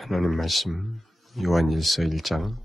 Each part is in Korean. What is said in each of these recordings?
하나님 말씀 요한일서 1장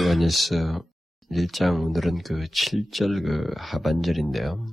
요한일서 1장 오늘은 그 7절 그 하반절인데요.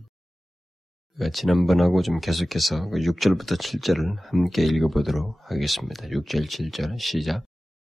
그러니까 지난번하고 좀 계속해서 그 6절부터 7절을 함께 읽어보도록 하겠습니다. 6절 7절 시작.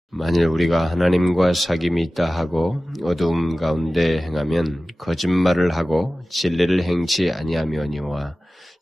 만일 우리가 하나님과 사귐이 있다 하고 어두움 가운데 행하면 거짓말을 하고 진리를 행치 아니하며니와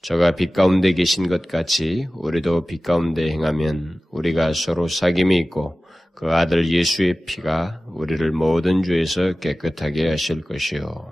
저가 빛 가운데 계신 것 같이 우리도 빛 가운데 행하면 우리가 서로 사귐이 있고 그 아들 예수의 피가 우리를 모든 죄에서 깨끗하게 하실 것이요.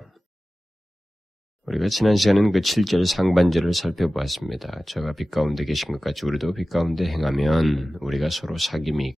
우리가 지난 시간은 그 7절 상반절을 살펴보았습니다. 저가 빛 가운데 계신 것 같이 우리도 빛 가운데 행하면 우리가 서로 사귐이 있고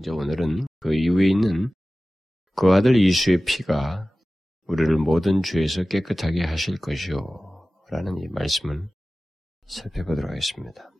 이제 오늘은 그 이후에 있는 그 아들 예수의 피가 우리를 모든 죄에서 깨끗하게 하실 것이요. 라는 이 말씀을 살펴보도록 하겠습니다.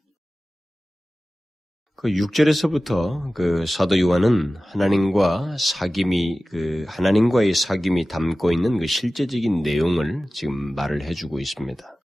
그 6절에서부터 그 사도 요한은 하나님과 사귐이 그 하나님과의 사귐이 담고 있는 그 실제적인 내용을 지금 말을 해 주고 있습니다.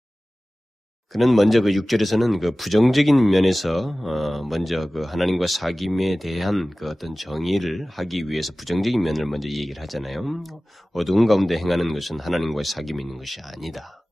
그는 먼저 그 6절에서는 그 부정적인 면에서 어 먼저 그 하나님과 사귐에 대한 그 어떤 정의를 하기 위해서 부정적인 면을 먼저 얘기를 하잖아요. 어두운 가운데 행하는 것은 하나님과의 사귐이 있는 것이 아니다.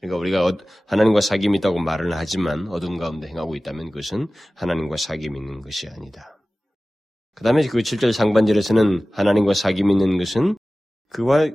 그러니까 우리가 하나님과 사귐이 있다고 말을 하지만 어둠 가운데 행하고 있다면 그것은 하나님과 사귐이 있는 것이 아니다. 그 다음에 그 7절 상반절에서는 하나님과 사귐이 있는 것은 그와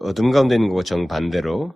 어둠 가운데 있는 것과 정반대로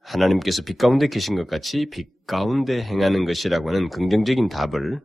하나님께서 빛 가운데 계신 것 같이 빛 가운데 행하는 것이라고 하는 긍정적인 답을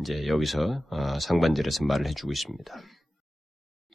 이제 여기서 어, 상반절에서 말을 해주고 있습니다.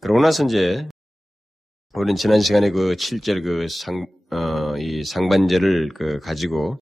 그러고 나서 이제 우리는 지난 시간에 그 7절 그 상, 어, 이 상반절을 그 가지고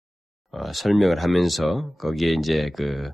어, 설명을 하면서 거기에 이제 그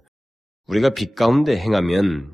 우리가 빛 가운데 행하면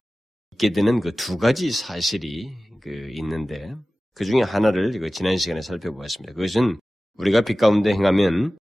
있게 되는 그 두 가지 사실이 그 있는데 그 중에 하나를 그 지난 시간에 살펴보았습니다. 그것은 우리가 빛 가운데 행하면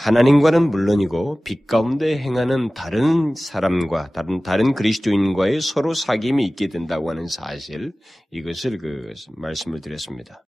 하나님과는 물론이고 빛 가운데 행하는 다른 사람과 다른 다른 그리스도인과의 서로 사귐이 있게 된다고 하는 사실 이것을 그 말씀을 드렸습니다.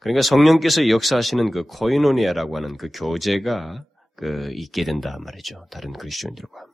그러니까 성령께서 역사하시는 그 코이노니아라고 하는 그 교제가 그 있게 된다 말이죠. 다른 그리스도인들과.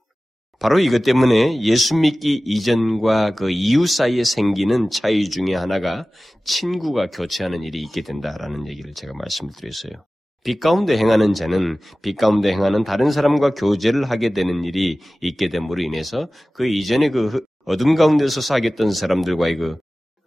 바로 이것 때문에 예수 믿기 이전과 그 이후 사이에 생기는 차이 중에 하나가 친구가 교체하는 일이 있게 된다라는 얘기를 제가 말씀을 드렸어요. 빛 가운데 행하는 자는 빛 가운데 행하는 다른 사람과 교제를 하게 되는 일이 있게 됨으로 인해서 그 이전에 그 어둠 가운데서 사귀었던 사람들과의 그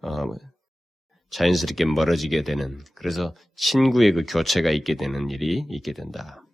어, 자연스럽게 멀어지게 되는 그래서 친구의 그 교체가 있게 되는 일이 있게 된다.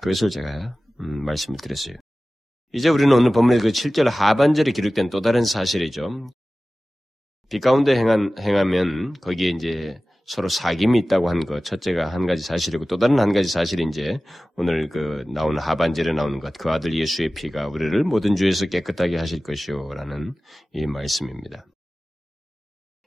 그것을 제가 음, 말씀을 드렸어요. 이제 우리는 오늘 본문의 그 7절 하반절에 기록된 또 다른 사실이죠. 빛 가운데 행한, 행하면 거기에 이제 서로 사귐이 있다고 한 것, 첫째가 한 가지 사실이고 또 다른 한 가지 사실이 이제 오늘 그 나오는 하반절에 나오는 것, 그 아들 예수의 피가 우리를 모든 죄에서 깨끗하게 하실 것이요 라는 이 말씀입니다.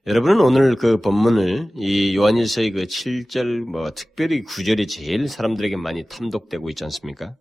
여러분은 오늘 그 본문을 이 요한일서의 그 7절 뭐 특별히 9절이 제일 사람들에게 많이 탐독되고 있지 않습니까?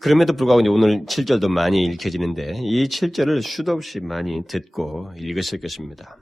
그럼에도 불구하고 오늘 7절도 많이 읽혀지는데 이 7절을 수도 없이 많이 듣고 읽으실 것입니다.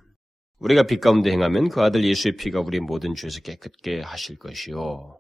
우리가 빛 가운데 행하면 그 아들 예수의 피가 우리 모든 죄에서 깨끗게 하실 것이요.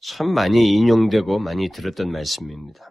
참 많이 인용되고 많이 들었던 말씀입니다.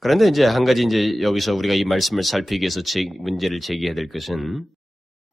그런데 이제 한 가지 이제 여기서 우리가 이 말씀을 살피기 위해서 제, 문제를 제기해야 될 것은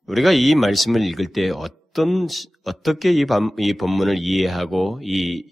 우리가 이 말씀을 읽을 때 어떤 어떻게 이, 반, 이 본문을 이해하고 이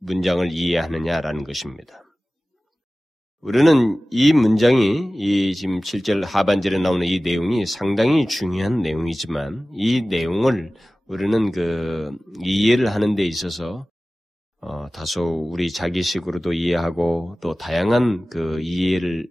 문장을 이해하느냐라는 것입니다. 우리는 이 문장이 이 지금 7절 하반절에 나오는 이 내용이 상당히 중요한 내용이지만 이 내용을 우리는 그 이해를 하는 데 있어서 어, 다소 우리 자기식으로도 이해하고 또 다양한 그 이해를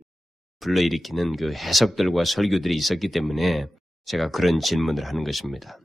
불러일으키는 그 해석들과 설교들이 있었기 때문에 제가 그런 질문을 하는 것입니다.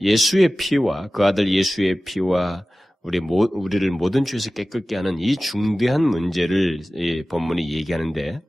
예수의 피와 그 아들 예수의 피와 우리 모, 우리를 모든 죄에서 깨끗게 하는 이 중대한 문제를 이 본문이 얘기하는데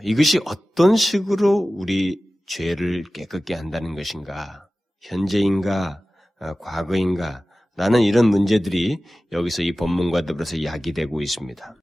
이것이 어떤 식으로 우리 죄를 깨끗게 한다는 것인가? 현재인가? 아, 과거인가? 라는 이런 문제들이 여기서 이 본문과 더불어서 야기되고 있습니다.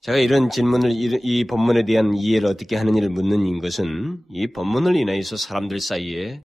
제가 이런 질문을 이 본문에 대한 이해를 어떻게 하느냐를 묻는 것은 이 본문을 인하여서 사람들 사이에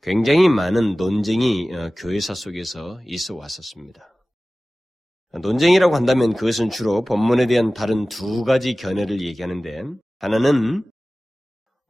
굉장히 많은 논쟁이 어, 교회사 속에서 있어 왔었습니다. 논쟁이라고 한다면 그것은 주로 본문에 대한 다른 두 가지 견해를 얘기하는데 하나는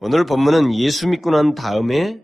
오늘 본문은 예수 믿고 난 다음에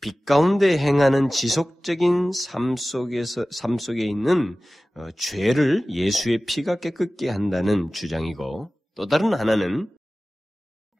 빛 가운데 행하는 지속적인 삶 속에서 삶 속에 있는 어, 죄를 예수의 피가 깨끗게 한다는 주장이고 또 다른 하나는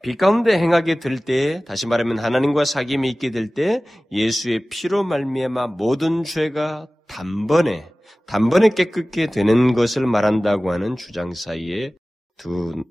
빛 가운데 행하게 될 때, 다시 말하면 하나님과 사귐이 있게 될 때 예수의 피로 말미암아 모든 죄가 단번에 단번에 깨끗게 되는 것을 말한다고 하는 주장 사이의 두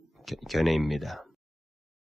견해입니다.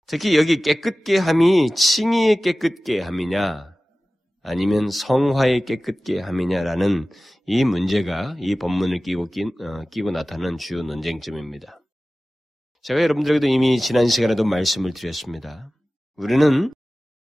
특히 여기 깨끗게 함이 칭의의 깨끗게 함이냐 아니면 성화의 깨끗게 함이냐라는 이 문제가 이 본문을 끼고, 끼, 어, 끼고 나타나는 주요 논쟁점입니다. 제가 여러분들에게도 이미 지난 시간에도 말씀을 드렸습니다. 우리는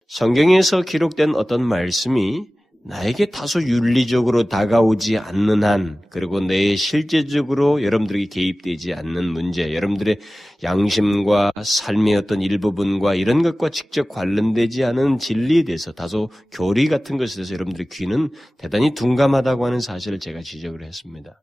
성경에서 기록된 어떤 말씀이 나에게 다소 윤리적으로 다가오지 않는 한, 그리고 내 실제적으로 여러분들에게 개입되지 않는 문제, 여러분들의 양심과 삶의 어떤 일부분과 이런 것과 직접 관련되지 않은 진리에 대해서 다소 교리 같은 것에 대해서 여러분들의 귀는 대단히 둔감하다고 하는 사실을 제가 지적을 했습니다.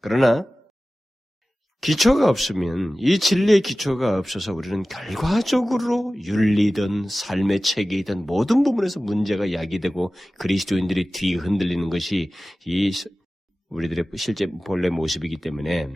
그러나 기초가 없으면 이 진리의 기초가 없어서 우리는 결과적으로 윤리든 삶의 체계이든 모든 부분에서 문제가 야기되고 그리스도인들이 뒤 흔들리는 것이 이 우리들의 실제 본래 모습이기 때문에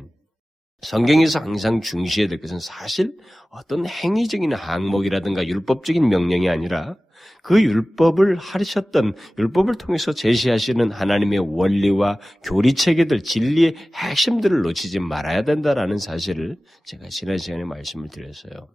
성경에서 항상 중시해야 될 것은 사실 어떤 행위적인 항목이라든가 율법적인 명령이 아니라 그 율법을 하셨던 율법을 통해서 제시하시는 하나님의 원리와 교리 체계들 진리의 핵심들을 놓치지 말아야 된다라는 사실을 제가 지난 시간에 말씀을 드렸어요.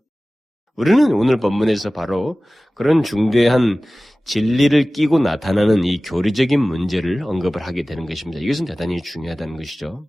우리는 오늘 본문에서 바로 그런 중대한 진리를 끼고 나타나는 이 교리적인 문제를 언급을 하게 되는 것입니다. 이것은 대단히 중요하다는 것이죠.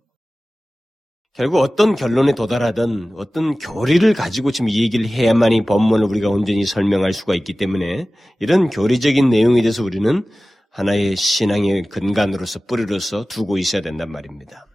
결국 어떤 결론에 도달하든 어떤 교리를 가지고 지금 이 얘기를 해야만이 본문을 우리가 온전히 설명할 수가 있기 때문에 이런 교리적인 내용에 대해서 우리는 하나의 신앙의 근간으로서 뿌리로서 두고 있어야 된단 말입니다.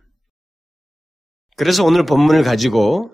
그래서 오늘 본문을 가지고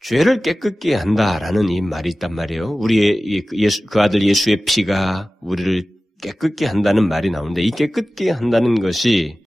죄를 깨끗게 한다라는 이 말이 있단 말이에요. 우리의 그 예수, 그 아들 예수의 피가 우리를 깨끗게 한다는 말이 나오는데 이 깨끗게 한다는 것이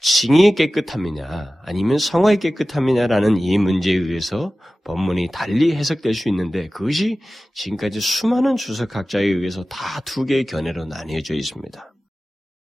징의 깨끗함이냐 아니면 성화의 깨끗함이냐라는 이 문제에 의해서 본문이 달리 해석될 수 있는데 그것이 지금까지 수많은 주석학자에 의해서 다 두 개의 견해로 나뉘어져 있습니다.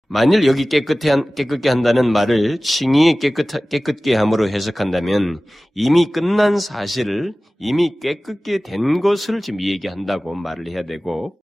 만일 여기 깨끗해 깨끗게 한다는 말을 칭의 깨끗, 깨끗게 함으로 해석한다면 이미 끝난 사실을 이미 깨끗게 된 것을 지금 얘기한다고 말을 해야 되고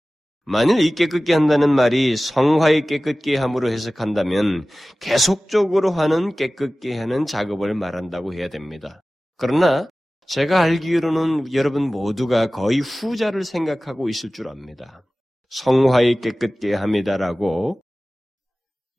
만일 이 깨끗게 한다는 말이 성화의 깨끗게 함으로 해석한다면 계속적으로 하는 깨끗게 하는 작업을 말한다고 해야 됩니다. 그러나 제가 알기로는 여러분 모두가 거의 후자를 생각하고 있을 줄 압니다. 성화의 깨끗게 합니다라고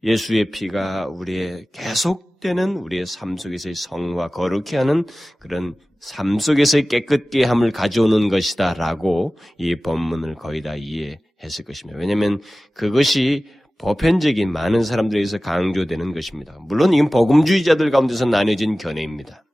예수의 피가 우리의 계속되는 우리의 삶 속에서의 성화 거룩해 하는 그런 삶 속에서의 깨끗게 함을 가져오는 것이다라고 이 본문을 거의 다 이해 했을 것입니다. 왜냐하면 그것이 보편적인 많은 사람들에게서 강조되는 것입니다. 물론 이건 복음주의자들 가운데서 나뉘어진 견해입니다.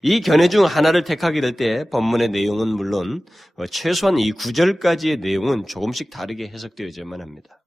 이 견해 중 하나를 택하게 될 때 본문의 내용은 물론 최소한 이 구절까지의 내용은 조금씩 다르게 해석되어야만 합니다.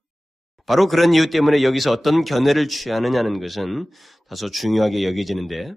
바로 그런 이유 때문에 여기서 어떤 견해를 취하느냐는 것은 다소 중요하게 여겨지는데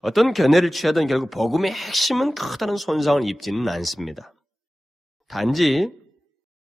어떤 견해를 취하든 결국 복음의 핵심은 커다란 손상을 입지는 않습니다. 단지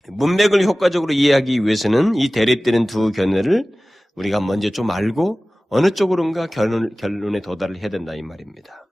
문맥을 효과적으로 이해하기 위해서는 이 대립되는 두 견해를 우리가 먼저 좀 알고 어느 쪽으로인가 결론, 결론에 도달을 해야 된다 이 말입니다.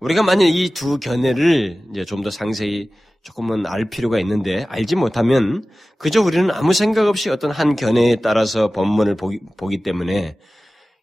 우리가 만약 이 두 견해를 이제 좀 더 상세히 조금은 알 필요가 있는데 알지 못하면 그저 우리는 아무 생각 없이 어떤 한 견해에 따라서 본문을 보기, 보기 때문에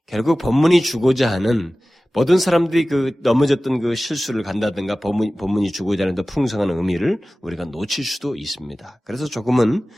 결국 본문이 주고자 하는 모든 사람들이 그 넘어졌던 그 실수를 간다든가 본문, 본문이 주고자 하는 더 풍성한 의미를 우리가 놓칠 수도 있습니다. 그래서 조금은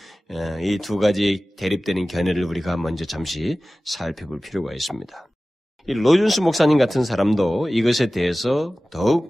이 두 가지 대립되는 견해를 우리가 먼저 잠시 살펴볼 필요가 있습니다. 이 로준스 목사님 같은 사람도 이것에 대해서 더욱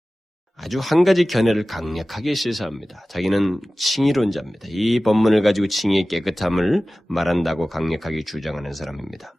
아주 한 가지 견해를 강력하게 시사합니다. 자기는 칭의론자입니다. 이 본문을 가지고 칭의의 깨끗함을 말한다고 강력하게 주장하는 사람입니다.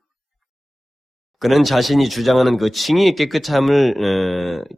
그는 자신이 주장하는 그 칭의의 깨끗함을 어,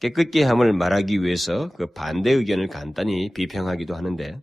깨끗게 함을 말하기 위해서 그 반대 의견을 간단히 비평하기도 하는데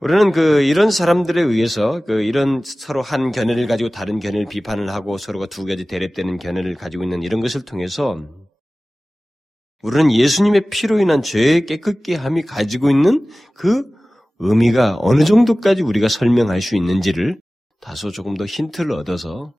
우리는 그 이런 사람들에 의해서 그 이런 서로 한 견해를 가지고 다른 견해를 비판을 하고 서로가 두 가지 대립되는 견해를 가지고 있는 이런 것을 통해서 우리는 예수님의 피로 인한 죄의 깨끗게 함이 가지고 있는 그 의미가 어느 정도까지 우리가 설명할 수 있는지를 다소 조금 더 힌트를 얻어서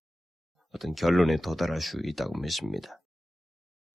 어떤 결론에 도달할 수 있다고 믿습니다.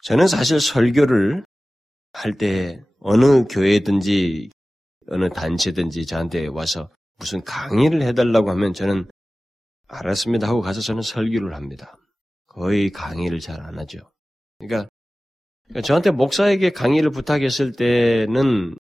저는 사실 설교를 할 때 어느 교회든지 어느 단체든지 저한테 와서 무슨 강의를 해달라고 하면 저는 알았습니다 하고 가서 저는 설교를 합니다. 거의 강의를 잘 안 하죠. 그러니까, 저한테 목사에게 강의를 부탁했을 때는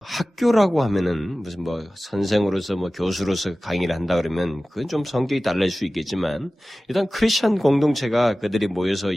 학교라고 하면은 무슨 뭐 선생으로서 뭐 교수로서 강의를 한다 그러면 그건 좀 성격이 달라질 수 있겠지만 일단 크리스천 공동체가 그들이 모여서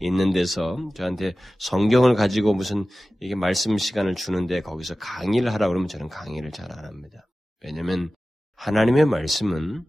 있는 데서 저한테 성경을 가지고 무슨 이게 말씀 시간을 주는데 거기서 강의를 하라 그러면 저는 강의를 잘 안 합니다. 왜냐면 하나님의 말씀은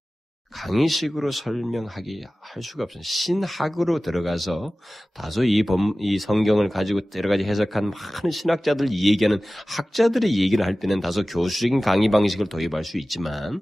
강의식으로 설명하기 할 수가 없어요. 신학으로 들어가서 다소 이, 범, 이 성경을 가지고 여러 가지 해석한 많은 신학자들 얘기하는 학자들의 얘기를 할 때는 다소 교수적인 강의 방식을 도입할 수 있지만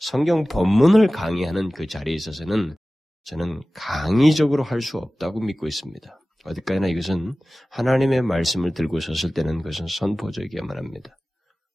성경 본문을 강의하는 그 자리에 있어서는 저는 강의적으로 할 수 없다고 믿고 있습니다. 어디까지나 이것은 하나님의 말씀을 들고 섰을 때는 그것은 선포적이어야만 합니다.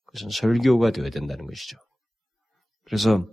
그것은 설교가 되어야 된다는 것이죠. 그래서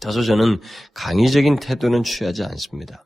다소 저는 강의적인 태도는 취하지 않습니다.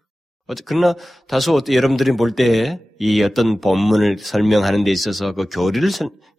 그러나 다소 여러분들이 볼 때 이 어떤 본문을 설명하는 데 있어서 그 교리를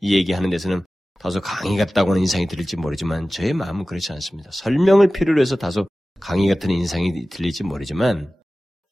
얘기하는 데서는 다소 강의 같다고 하는 인상이 들릴지 모르지만 저의 마음은 그렇지 않습니다. 설명을 필요로 해서 다소 강의 같은 인상이 들릴지 모르지만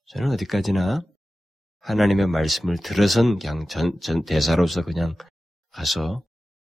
저는 어디까지나 하나님의 말씀을 들어선 그냥 전, 전 대사로서 그냥 가서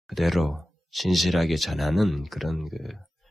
그대로 진실하게 전하는 그런 그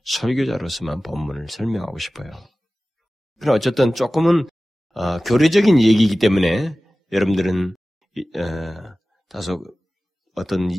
설교자로서만 본문을 설명하고 싶어요. 그러나 어쨌든 조금은 어, 교리적인 얘기이기 때문에 여러분들은 어, 다소 어떤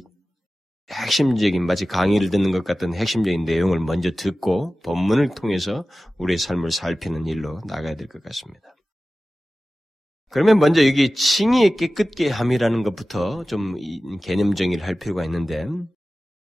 핵심적인 마치 강의를 듣는 것 같은 핵심적인 내용을 먼저 듣고 본문을 통해서 우리의 삶을 살피는 일로 나가야 될 것 같습니다. 그러면 먼저 여기 칭의의 깨끗게 함이라는 것부터 좀 개념 정의를 할 필요가 있는데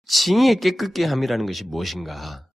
칭의의 깨끗게 함이라는 것이 무엇인가?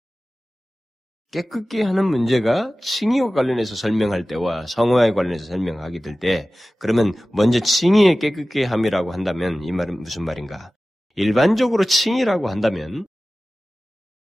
깨끗게 하는 문제가 칭의와 관련해서 설명할 때와 성화에 관련해서 설명하게 될 때, 그러면 먼저 칭의의 깨끗게 함이라고 한다면 이 말은 무슨 말인가? 일반적으로 칭의라고 한다면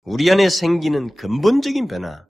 우리 안에 생기는 근본적인 변화,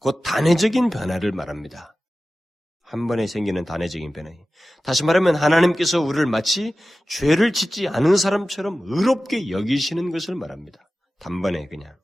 곧 단회적인 변화를 말합니다. 한 번에 생기는 단회적인 변화. 다시 말하면 하나님께서 우리를 마치 죄를 짓지 않은 사람처럼 의롭게 여기시는 것을 말합니다. 단번에 그냥.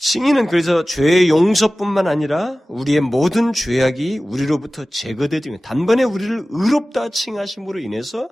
칭의는 그래서 죄의 용서뿐만 아니라 우리의 모든 죄악이 우리로부터 제거되지 단번에 우리를 의롭다 칭하심으로 인해서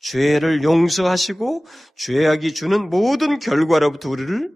죄를 용서하시고 죄악이 주는 모든 결과로부터 우리를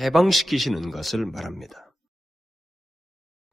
해방시키시는 것을 말합니다.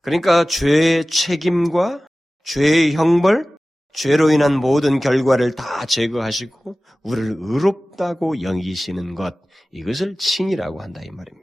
그러니까 죄의 책임과 죄의 형벌, 죄로 인한 모든 결과를 다 제거하시고 우리를 의롭다고 여기시는 것, 이것을 칭이라고 한다 이 말입니다.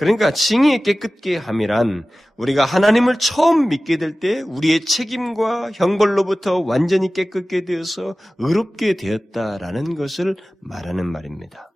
그러니까 칭의 깨끗게 함이란 우리가 하나님을 처음 믿게 될 때 우리의 책임과 형벌로부터 완전히 깨끗게 되어서 의롭게 되었다라는 것을 말하는 말입니다.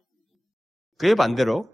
그에 반대로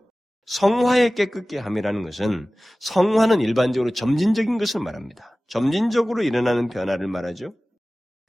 성화의 깨끗게 함이라는 것은 성화는 일반적으로 점진적인 것을 말합니다. 점진적으로 일어나는 변화를 말하죠.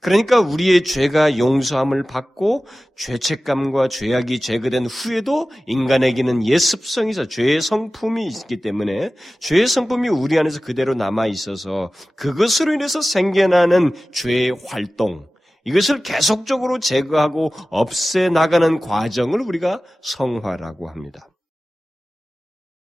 그러니까 우리의 죄가 용서함을 받고 죄책감과 죄악이 제거된 후에도 인간에게는 예습성이 있어 죄의 성품이 있기 때문에 죄의 성품이 우리 안에서 그대로 남아 있어서 그것으로 인해서 생겨나는 죄의 활동 이것을 계속적으로 제거하고 없애 나가는 과정을 우리가 성화라고 합니다.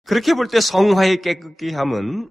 그렇게 볼 때 성화의 깨끗게 함은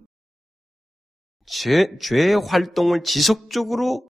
죄, 죄의 활동을 지속적으로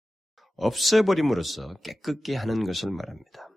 없애버림으로써 깨끗게 하는 것을 말합니다.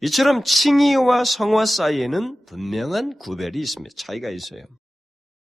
이처럼 칭의와 성화 사이에는 분명한 구별이 있습니다. 차이가 있어요.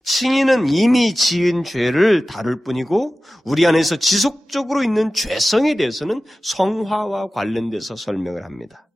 칭의는 이미 지은 죄를 다룰 뿐이고 우리 안에서 지속적으로 있는 죄성에 대해서는 성화와 관련돼서 설명을 합니다.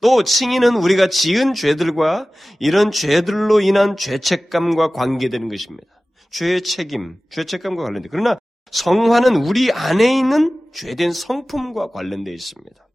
또 칭의는 우리가 지은 죄들과 이런 죄들로 인한 죄책감과 관계되는 것입니다. 죄의 책임, 죄책감과 관련돼. 그러나 성화는 우리 안에 있는 죄된 성품과 관련되어 있습니다.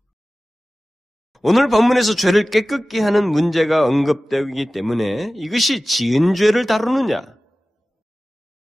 오늘 본문에서 죄를 깨끗게 하는 문제가 언급되기 때문에 이것이 지은 죄를 다루느냐?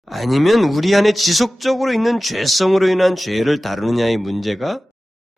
아니면 우리 안에 지속적으로 있는 죄성으로 인한 죄를 다루느냐의 문제가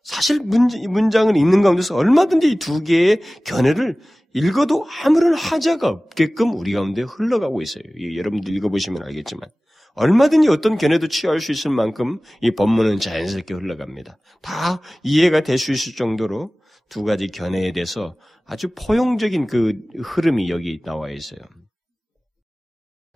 사실 문장을 읽는 가운데서 얼마든지 이 두 개의 견해를 읽어도 아무런 하자가 없게끔 우리 가운데 흘러가고 있어요. 여러분들 읽어보시면 알겠지만 얼마든지 어떤 견해도 취할 수 있을 만큼 이 본문은 자연스럽게 흘러갑니다. 다 이해가 될 수 있을 정도로 두 가지 견해에 대해서 아주 포용적인 그 흐름이 여기 나와 있어요.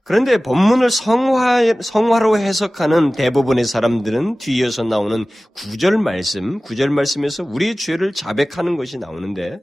그런데 본문을 성화, 성화로 해석하는 대부분의 사람들은 뒤에서 나오는 구절 말씀, 구절 말씀에서 우리의 죄를 자백하는 것이 나오는데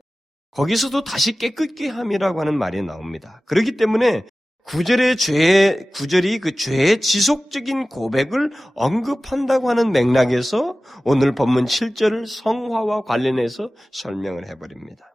거기서도 다시 깨끗게 함이라고 하는 말이 나옵니다. 그렇기 때문에 구절의 죄, 구절이 그 죄의 지속적인 고백을 언급한다고 하는 맥락에서 오늘 본문 7절을 성화와 관련해서 설명을 해버립니다.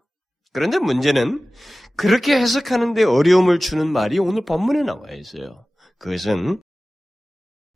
그런데 문제는 그렇게 해석하는데 어려움을 주는 말이 오늘 본문에 나와 있어요. 그것은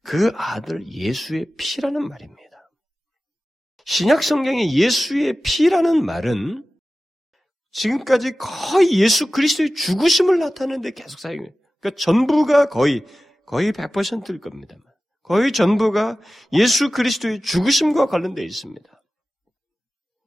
그 아들 예수의 피라는 말입니다. 신약 성경에 예수의 피라는 말은 지금까지 거의 예수 그리스도의 죽으심을 나타내는데 계속 사용해요. 그러니까 전부가 거의 거의 100%일 겁니다. 거의 전부가 예수 그리스도의 죽으심과 관련되어 있습니다.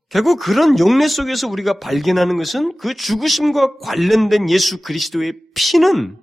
결국 그런 용례 속에서 우리가 발견하는 것은 그 죽으심과 관련된 예수 그리스도의 피는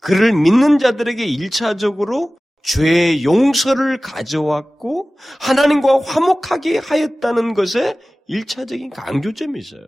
그를 믿는 자들에게 일차적으로 죄의 용서를 가져왔고 하나님과 화목하게 하였다는 것에 일차적인 강조점이 있어요.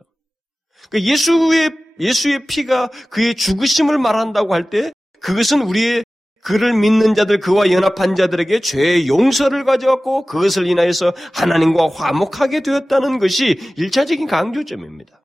그러니까 예수의 예수의 피가 그의 죽으심을 말한다고 할 때 그것은 우리의 그를 믿는 자들, 그와 연합한 자들에게 죄의 용서를 가져왔고 그것을 인하여서 하나님과 화목하게 되었다는 것이 일차적인 강조점입니다.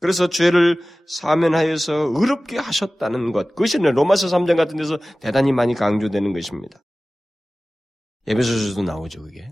그래서 죄를 사면하여서 의롭게 하셨다는 것, 그것이 로마서 3장 같은 데서 대단히 많이 강조되는 것입니다. 예배소서도 나오죠, 그게.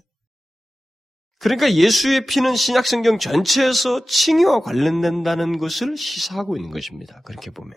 그러니까 예수의 피는 신약 성경 전체에서 칭의와 관련된다는 것을 시사하고 있는 것입니다. 그렇게 보면.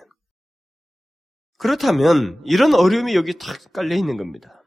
그렇다면 이런 어려움이 여기 탁 깔려 있는 겁니다.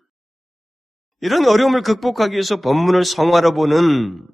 이런 어려움을 극복하기 위해서 본문을 성화로 보는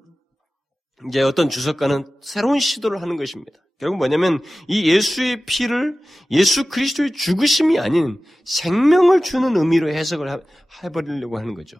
이제 어떤 주석가는 새로운 시도를 하는 것입니다. 결국 뭐냐면 이 예수의 피를 예수 그리스도의 죽으심이 아닌 생명을 주는 의미로 해석을 해버리려고 하는 거죠.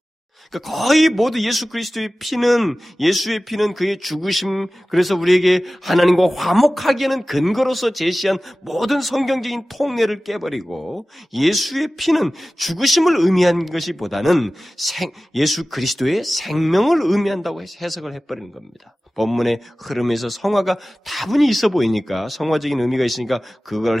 그러니까 거의 모두 예수 그리스도의 피는 예수의 피는 그의 죽으심 그래서 우리에게 하나님과 화목하기에는 근거로서 제시한 모든 성경적인 통례를 깨버리고 예수의 피는 죽으심을 의미한 것이보다는 생, 예수 그리스도의 생명을 의미한다고 해석을 해버리는 겁니다. 본문의 흐름에서 성화가 다분히 있어 보이니까 성화적인 의미가 있으니까 그걸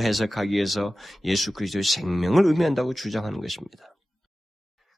해석하기 위해서 예수 그리스도의 생명을 의미한다고 주장하는 것입니다.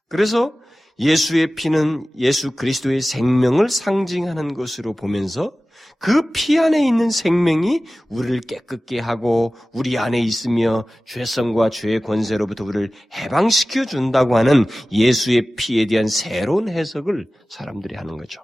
그래서 예수의 피는 예수 그리스도의 생명을 상징하는 것으로 보면서 그 피 안에 있는 생명이 우리를 깨끗게 하고 우리 안에 있으며 죄성과 죄의 권세로부터 우리를 해방시켜 준다고 하는 예수의 피에 대한 새로운 해석을 사람들이 하는 거죠.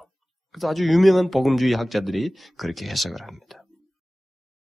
그래서 아주 유명한 복음주의 학자들이 그렇게 해석을 합니다.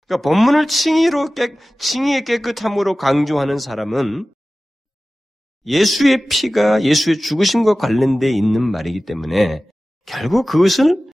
그러니까 본문을 칭의로 깨, 칭의의 깨끗함으로 강조하는 사람은 예수의 피가 예수의 죽으심과 관련돼 있는 말이기 때문에 결국 그것을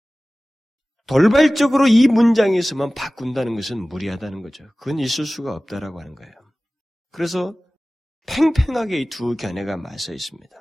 돌발적으로 이 문장에서만 바꾼다는 것은 무리하다는 거죠. 그건 있을 수가 없다라고 하는 거예요. 그래서 팽팽하게 이 두 견해가 맞서 있습니다.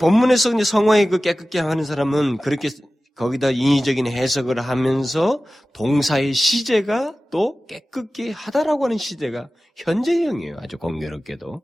본문에서 이제 성화의 그 깨끗게 하는 사람은 그렇게 거기다 인위적인 해석을 하면서 동사의 시제가 또 깨끗게 하다라고 하는 시제가 현재형이에요. 아주 공교롭게도.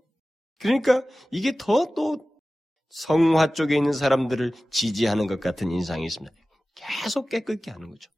그러니까 이게 더 또 성화 쪽에 있는 사람들을 지지하는 것 같은 인상이 있습니다. 계속 깨끗게 하는 거죠.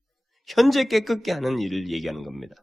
현재 깨끗게 하는 일을 얘기하는 겁니다.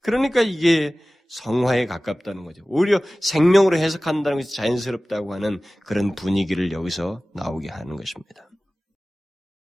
그러니까 이게 성화에 가깝다는 거죠. 오히려 생명으로 해석한다는 것이 자연스럽다고 하는 그런 분위기를 여기서 나오게 하는 것입니다.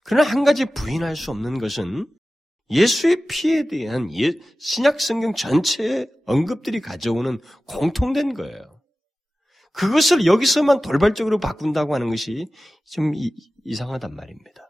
그러나 한 가지 부인할 수 없는 것은 예수의 피에 대한 신약 성경 전체의 언급들이 가져오는 공통된 거예요. 그것을 여기서만 돌발적으로 바꾼다고 하는 것이 좀 이, 상하단 말입니다.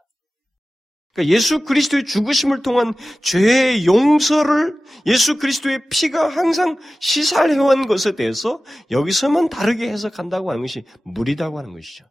그러니까 예수 그리스도의 죽으심을 통한 죄의 용서를 예수 그리스도의 피가 항상 시살해온 것에 대해서 여기서만 다르게 해석한다고 하는 것이 무리다고 하는 것이죠.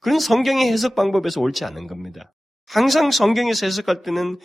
그런 성경의 해석 방법에서 옳지 않은 겁니다. 항상 성경에서 해석할 때는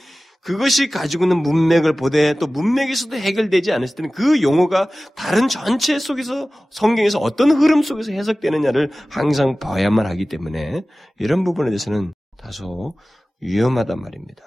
그것이 가지고 있는 문맥을 보되 또 문맥에서도 해결되지 않았을 때는 그 용어가 다른 전체 속에서 성경에서 어떤 흐름 속에서 해석되느냐를 항상 봐야만 하기 때문에 이런 부분에 대해서는 다소 위험하단 말입니다.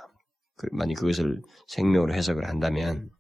그, 만약 그것을 생명으로 해석을 한다면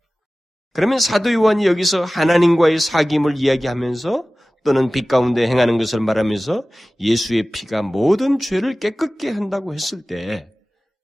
그러면 사도 요한이 여기서 하나님과의 사귐을 이야기하면서 또는 빛 가운데 행하는 것을 말하면서 예수의 피가 모든 죄를 깨끗게 한다고 했을 때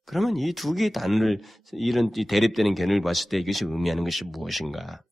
그러면 이 두 개의 단어를 이런 대립되는 견해를 봤을 때 이것이 의미하는 것이 무엇인가?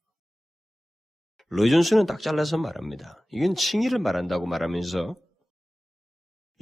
로이존스는 딱 잘라서 말합니다. 이건 칭의를 말한다고 말하면서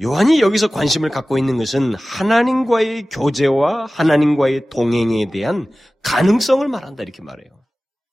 요한이 여기서 관심을 갖고 있는 것은 하나님과의 교제와 하나님과의 동행에 대한 가능성을 말한다 이렇게 말해요.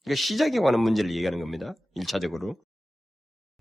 그러니까 시작에 관한 문제를 얘기하는 겁니다. 1차적으로.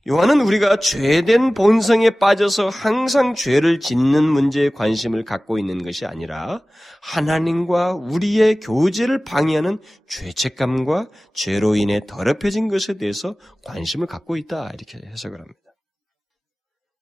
요한은 우리가 죄된 본성에 빠져서 항상 죄를 짓는 문제에 관심을 갖고 있는 것이 아니라 하나님과 우리의 교제를 방해하는 죄책감과 죄로 인해 더럽혀진 것에 대해서 관심을 갖고 있다. 이렇게 해석을 합니다.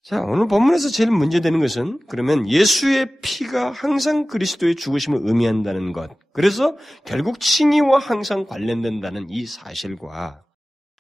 자, 오늘 본문에서 제일 문제되는 것은 그러면 예수의 피가 항상 그리스도의 죽으심을 의미한다는 것. 그래서 결국 칭의와 항상 관련된다는 이 사실과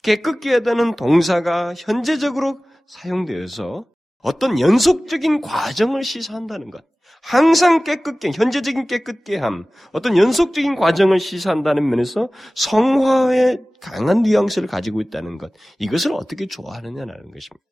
깨끗게 하다는 동사가 현재적으로 사용되어서 어떤 연속적인 과정을 시사한다는 것. 항상 깨끗게, 현재적인 깨끗게함, 어떤 연속적인 과정을 시사한다는 면에서 성화의 강한 뉘앙스를 가지고 있다는 것. 이것을 어떻게 좋아하느냐라는 것입니다.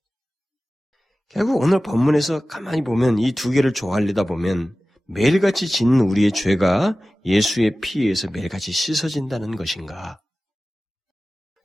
결국 오늘 본문에서 가만히 보면 이 두 개를 좋아하려다 보면 매일같이 짓는 우리의 죄가 예수의 피에서 매일같이 씻어진다는 것인가?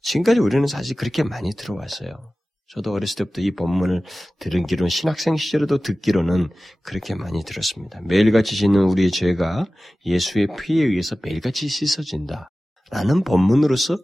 지금까지 우리는 사실 그렇게 많이 들어왔어요. 저도 어렸을 때부터 이 본문을 들은 기로는 신학생 시절에도 듣기로는 그렇게 많이 들었습니다. 매일같이 짓는 우리의 죄가 예수의 피에 의해서 매일같이 씻어진다. 라는 본문으로서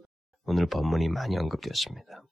오늘 본문이 많이 언급되었습니다.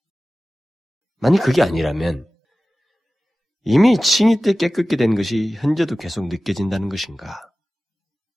만약 그게 아니라면 이미 칭의 때 깨끗게 된 것이 현재도 계속 느껴진다는 것인가?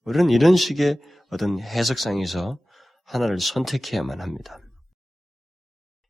우리는 이런 식의 어떤 해석상에서 하나를 선택해야만 합니다.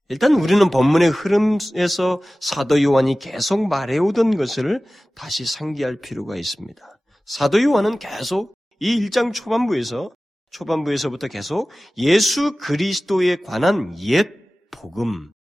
일단 우리는 본문의 흐름에서 사도 요한이 계속 말해오던 것을 다시 상기할 필요가 있습니다. 사도 요한은 계속 이 1장 초반부에서 초반부에서부터 계속 예수 그리스도에 관한 옛 복음,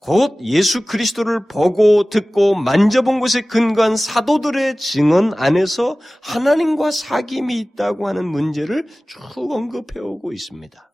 곧 예수 그리스도를 보고 듣고 만져본 것에 근거한 사도들의 증언 안에서 하나님과 사귐이 있다고 하는 문제를 쭉 언급해 오고 있습니다.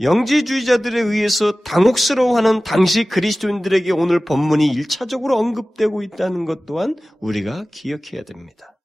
영지주의자들에 의해서 당혹스러워하는 당시 그리스도인들에게 오늘 본문이 일차적으로 언급되고 있다는 것 또한 우리가 기억해야 됩니다.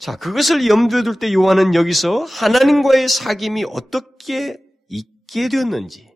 자, 그것을 염두에 둘 때 요한은 여기서 하나님과의 사귐이 어떻게 있게 되었는지,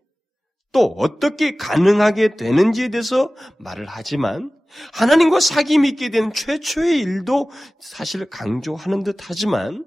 또 어떻게 가능하게 되는지에 대해서 말을 하지만, 하나님과 사귐이 있게 된 최초의 일도 사실 강조하는 듯 하지만,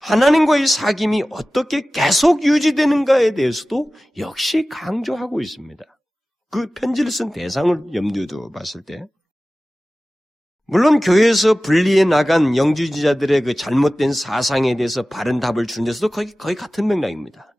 하나님과의 사귐이 어떻게 계속 유지되는가에 대해서도 역시 강조하고 있습니다. 그 편지를 쓴 대상을 염두에 두어 봤을 때, 물론 교회에서 분리해 나간 영주지자들의 그 잘못된 사상에 대해서 바른 답을 주는 데서도 거의, 거의 같은 맥락입니다.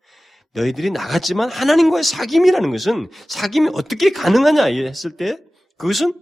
너희들이 나갔지만 하나님과의 사귐이라는 것은 사귐이 어떻게 가능하냐 했을 때 그것은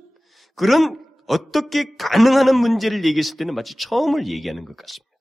그런 어떻게 가능하는 문제를 얘기했을 때는 마치 처음을 얘기하는 것 같습니다.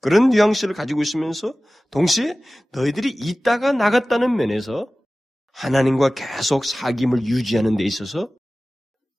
그런 뉘앙스를 가지고 있으면서 동시에 너희들이 있다가 나갔다는 면에서 하나님과 계속 사귐을 유지하는 데 있어서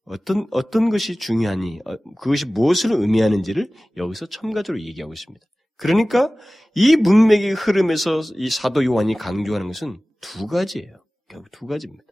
어떤 어떤 것이 중요하니 어, 그것이 무엇을 의미하는지를 여기서 첨가적으로 얘기하고 있습니다. 그러니까 이 문맥의 흐름에서 이 사도 요한이 강조하는 것은 두 가지예요. 결국 두 가지입니다.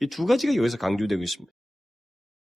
이 두 가지가 여기서 강조되고 있습니다.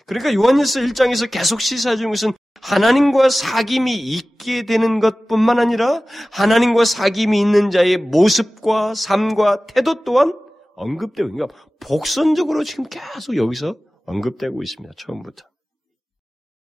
그러니까 요한일서 1장에서 계속 시사해 주는 것은 하나님과 사귐이 있게 되는 것뿐만 아니라 하나님과 사귐이 있는 자의 모습과 삶과 태도 또한 언급되고 그러니까 복선적으로 지금 계속 여기서 언급되고 있습니다. 처음부터.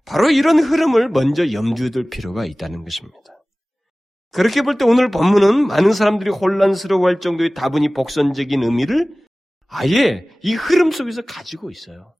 바로 이런 흐름을 먼저 염두에 둘 필요가 있다는 것입니다. 그렇게 볼 때 오늘 본문은 많은 사람들이 혼란스러워할 정도의 다분히 복선적인 의미를 아예 이 흐름 속에서 가지고 있어요.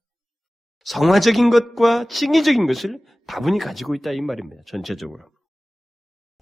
성화적인 것과 칭의적인 것을 다분히 가지고 있다 이 말입니다. 전체적으로.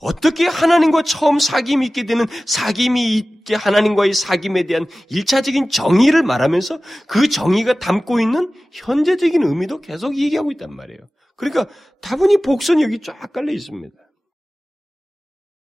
어떻게 하나님과 처음 사귐이 있게 되는 사귐이 있게 하나님과의 사귐에 대한 일차적인 정의를 말하면서 그 정의가 담고 있는 현재적인 의미도 계속 얘기하고 있단 말이에요. 그러니까 다분히 복선이 여기 쫙 깔려 있습니다.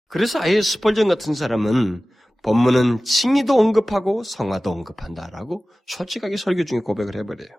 그래서 아예 스펄전 같은 사람은 본문은 칭의도 언급하고 성화도 언급한다라고 솔직하게 설교 중에 고백을 해버려요.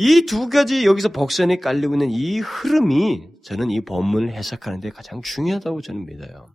이 두 가지 여기서 복선에 깔리고 있는 이 흐름이 저는 이 본문을 해석하는데 가장 중요하다고 저는 믿어요.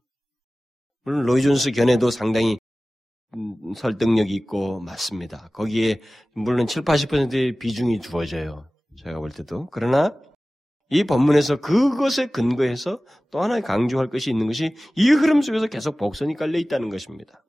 물론 로이 존스 견해도 상당히 음, 설득력이 있고 맞습니다. 거기에 물론 7, 80%의 비중이 두어져요. 제가 볼 때도. 그러나 이 본문에서 그것에 근거해서 또 하나 강조할 것이 있는 것이 이 흐름 속에서 계속 복선이 깔려 있다는 것입니다.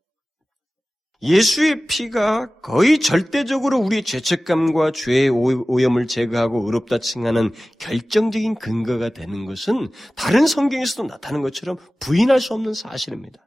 예수의 피가 거의 절대적으로 우리의 죄책감과 죄의 오염을 제거하고 의롭다 칭하는 결정적인 근거가 되는 것은 다른 성경에서도 나타나는 것처럼 부인할 수 없는 사실입니다.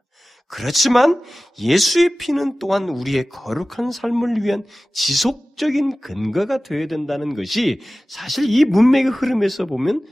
그렇지만 예수의 피는 또한 우리의 거룩한 삶을 위한 지속적인 근거가 되어야 된다는 것이 사실 이 문맥의 흐름에서 보면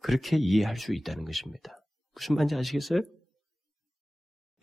그렇게 이해할 수 있다는 것입니다. 무슨 말인지 아시겠어요?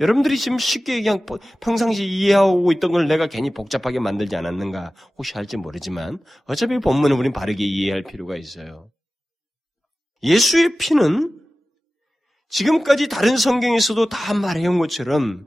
여러분들이 지금 쉽게 그냥 평상시 이해하고 있던 걸 내가 괜히 복잡하게 만들지 않았는가 혹시 할지 모르지만 어차피 본문은 우린 바르게 이해할 필요가 있어요. 예수의 피는 지금까지 다른 성경에서도 다 말해온 것처럼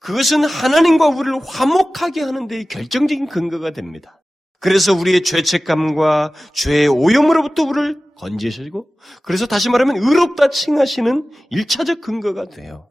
그것은 하나님과 우리를 화목하게 하는 데 결정적인 근거가 됩니다. 그래서 우리의 죄책감과 죄의 오염으로부터 우리를 건지시고 그래서 다시 말하면 의롭다 칭하시는 일차적 근거가 돼요.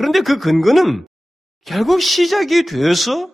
그런데 그 근거는 결국 시작이 되어서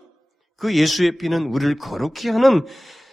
그 예수의 피는 우리를 거룩히 하는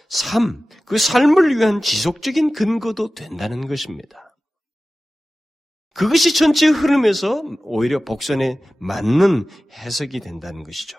삶, 그 삶을 위한 지속적인 근거도 된다는 것입니다. 그것이 전체 흐름에서 오히려 복선에 맞는 해석이 된다는 것이죠.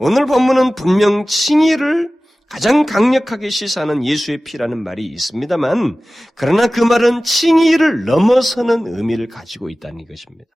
오늘 본문은 분명 칭의를 가장 강력하게 시사하는 예수의 피라는 말이 있습니다만, 그러나 그 말은 칭의를 넘어서는 의미를 가지고 있다는 것입니다.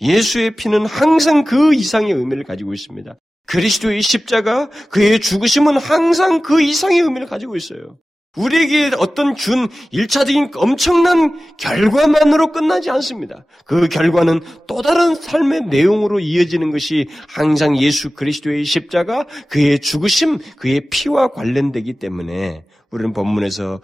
예수의 피는 항상 그 이상의 의미를 가지고 있습니다. 그리스도의 십자가, 그의 죽으심은 항상 그 이상의 의미를 가지고 있어요. 우리에게 어떤 준 1차적인 엄청난 결과만으로 끝나지 않습니다. 그 결과는 또 다른 삶의 내용으로 이어지는 것이 항상 예수 그리스도의 십자가, 그의 죽으심, 그의 피와 관련되기 때문에 우리는 본문에서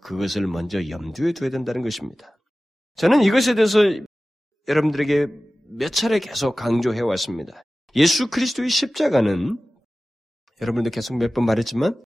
그것을 먼저 염두에 둬야 된다는 것입니다. 저는 이것에 대해서 여러분들에게 몇 차례 계속 강조해 왔습니다. 예수 그리스도의 십자가는 여러분도 계속 몇 번 말했지만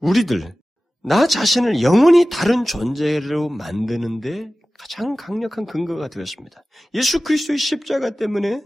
우리들 나 자신을 영원히 다른 존재로 만드는데 가장 강력한 근거가 되었습니다. 예수 그리스도의 십자가 때문에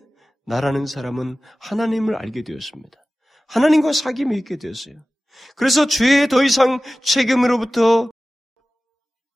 나라는 사람은 하나님을 알게 되었습니다. 하나님과 사귐이 있게 되었어요. 그래서 죄에 더 이상 책임으로부터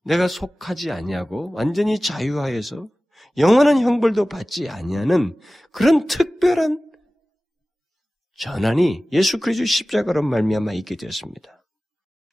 내가 속하지 아니하고 완전히 자유하여서 영원한 형벌도 받지 아니하는 그런 특별한 전환이 예수 그리스도 십자가로 말미암아 있게 되었습니다.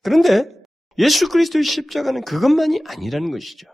그런데 예수 그리스도의 십자가는 그것만이 아니라는 것이죠.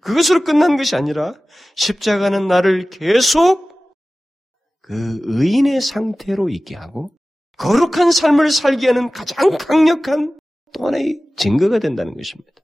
그것으로 끝난 것이 아니라 십자가는 나를 계속 그 의인의 상태로 있게 하고 거룩한 삶을 살게 하는 가장 강력한 또 하나의 증거가 된다는 것입니다.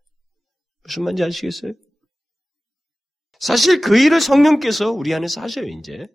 무슨 말인지 아시겠어요? 사실 그 일을 성령께서 우리 안에서 하셔요, 이제.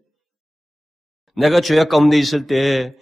내가 죄악 가운데 있을 때,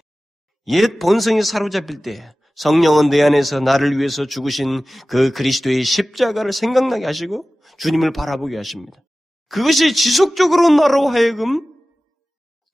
옛 본성이 사로잡힐 때, 성령은 내 안에서 나를 위해서 죽으신 그 그리스도의 십자가를 생각나게 하시고, 주님을 바라보게 하십니다. 그것이 지속적으로 나로 하여금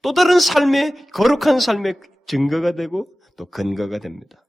또 다른 삶의, 거룩한 삶의 증거가 되고 또 근거가 됩니다.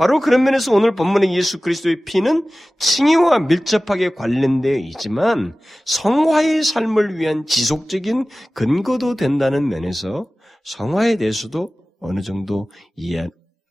바로 그런 면에서 오늘 본문의 예수 그리스도의 피는 칭의와 밀접하게 관련되어 있지만 성화의 삶을 위한 지속적인 근거도 된다는 면에서 성화에 대해서도 어느 정도 이해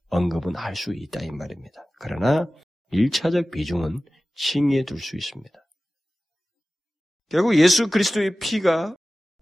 언급은 할 수 있다 이 말입니다. 그러나 1차적 비중은 칭의에 둘 수 있습니다. 결국 예수 그리스도의 피가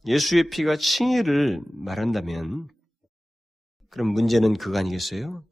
예수의 피가 칭의를 말한다면 그럼 문제는 그거 아니겠어요?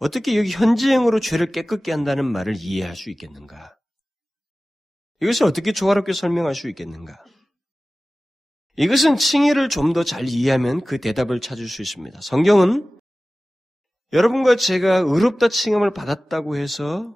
어떻게 여기 현지형으로 죄를 깨끗게 한다는 말을 이해할 수 있겠는가? 이것을 어떻게 조화롭게 설명할 수 있겠는가? 이것은 칭의를 좀 더 잘 이해하면 그 대답을 찾을 수 있습니다. 성경은 여러분과 제가 의롭다 칭함을 받았다고 해서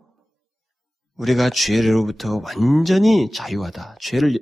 우리가 죄로부터 완전히 자유하다, 죄를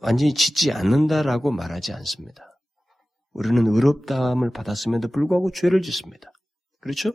완전히 짓지 않는다라고 말하지 않습니다. 우리는 의롭다함을 받았음에도 불구하고 죄를 짓습니다. 그렇죠?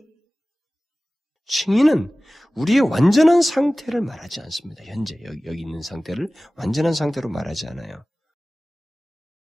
칭의는 우리의 완전한 상태를 말하지 않습니다. 현재 여기, 여기 있는 상태를 완전한 상태로 말하지 않아요.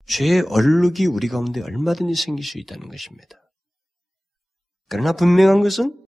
죄의 얼룩이 우리 가운데 얼마든지 생길 수 있다는 것입니다. 그러나 분명한 것은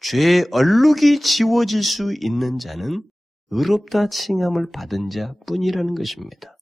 죄의 얼룩이 지워질 수 있는 자는 의롭다 칭함을 받은 자 뿐이라는 것입니다.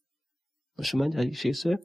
무슨 말인지 아시겠어요?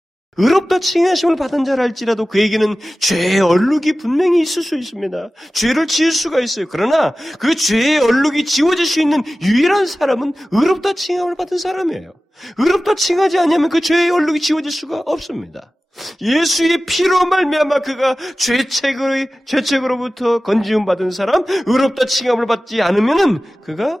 의롭다 칭하심을 받은 자랄지라도 그에게는 죄의 얼룩이 분명히 있을 수 있습니다. 죄를 지을 수가 있어요. 그러나 그 죄의 얼룩이 지워질 수 있는 유일한 사람은 의롭다 칭함을 받은 사람이에요. 의롭다 칭하지 않으면 그 죄의 얼룩이 지워질 수가 없습니다. 예수의 피로 말미암아 그가 죄책의 죄책으로부터 건지움 받은 사람, 의롭다 칭함을 받지 않으면은 그가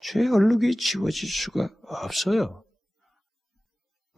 죄의 얼룩이 지워질 수가 없어요.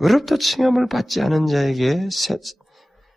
의롭다 칭함을 받지 않은 자에게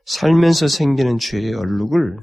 살면서 생기는 죄의 얼룩을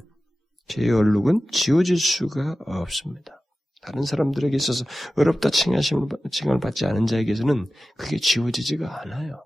죄의 얼룩은 지워질 수가 없습니다. 다른 사람들에게 있어서 의롭다 칭하심을 칭함을 받지 않은 자에게서는 그게 지워지지가 않아요.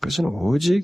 그것은 오직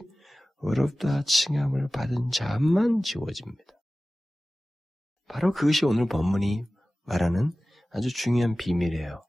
의롭다 칭함을 받은 자만 지워집니다. 바로 그것이 오늘 본문이 말하는 아주 중요한 비밀이에요.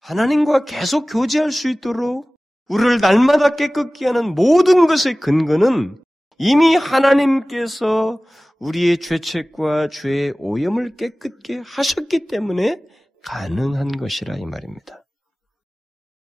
하나님과 계속 교제할 수 있도록 우리를 날마다 깨끗게 하는 모든 것의 근거는 이미 하나님께서 우리의 죄책과 죄의 오염을 깨끗게 하셨기 때문에 가능한 것이라 이 말입니다.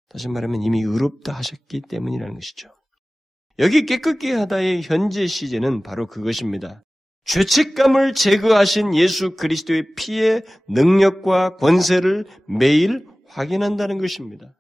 다시 말하면 이미 의롭다 하셨기 때문이라는 것이죠. 여기 깨끗게 하다의 현재 시제는 바로 그것입니다. 죄책감을 제거하신 예수 그리스도의 피의 능력과 권세를 매일 확인한다는 것입니다.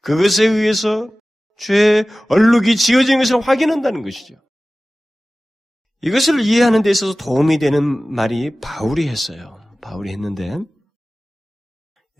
그것에 의해서 죄의 얼룩이 지어진 것을 확인한다는 것이죠. 이것을 이해하는 데 있어서 도움이 되는 말이 바울이 했어요. 바울이 했는데,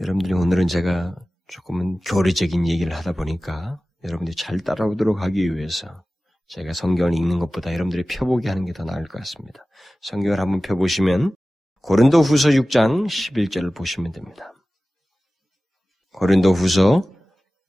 여러분들이 오늘은 제가 조금은 교리적인 얘기를 하다 보니까 여러분들이 잘 따라오도록 하기 위해서 제가 성경을 읽는 것보다 여러분들이 펴보게 하는 게 더 나을 것 같습니다. 성경을 한번 펴보시면 고린도 후서 6장 11절을 보시면 됩니다. 고린도 후서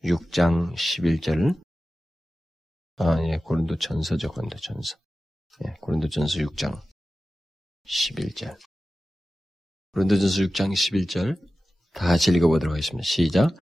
6장 11절. 아, 예, 고린도 전서죠, 고린도 전서. 예, 고린도 전서 6장 11절. 고린도 전서 6장 11절. 다 같이 읽어보도록 하겠습니다. 시작.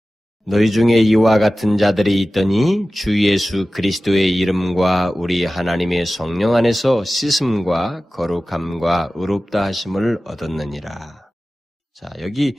너희 중에 이와 같은 자들이 있더니 주 예수 그리스도의 이름과 우리 하나님의 성령 안에서 씻음과 거룩함과 의롭다 하심을 얻었느니라. 자, 여기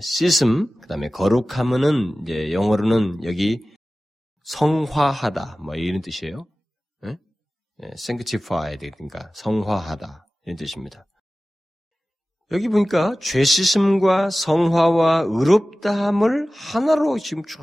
씻음, 그 다음에 거룩함은 이제 영어로는 여기 성화하다 뭐 이런 뜻이에요. 예? sanctified 그러니까 성화하다 이런 뜻입니다. 여기 보니까 죄 씻음과 성화와 의롭다함을 하나로 지금 쭉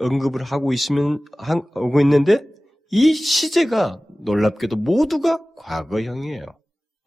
언급을 하고 있으면 하고 있는데 이 시제가 놀랍게도 모두가 과거형이에요.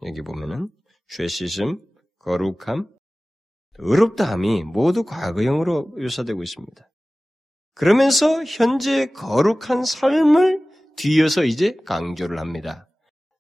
여기 보면은 죄 씻음, 거룩함, 의롭다함이 모두 과거형으로 묘사되고 있습니다. 그러면서 현재 거룩한 삶을 뒤어서 이제 강조를 합니다.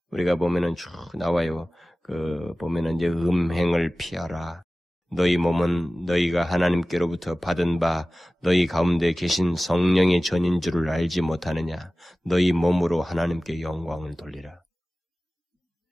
우리가 보면은 쭉 나와요. 그 보면은 이제 음행을 피하라. 너희 몸은 너희가 하나님께로부터 받은 바 너희 가운데 계신 성령의 전인 줄을 알지 못하느냐. 너희 몸으로 하나님께 영광을 돌리라.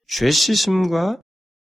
죄 씻음과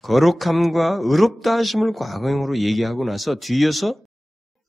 거룩함과 의롭다 하심을 과거형으로 얘기하고 나서 뒤에서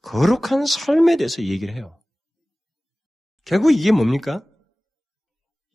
거룩한 삶에 대해서 얘기를 해요. 결국 이게 뭡니까?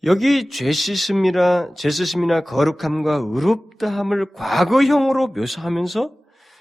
여기 죄 씻음이라 죄 씻음이나 거룩함과 의롭다함을 과거형으로 묘사하면서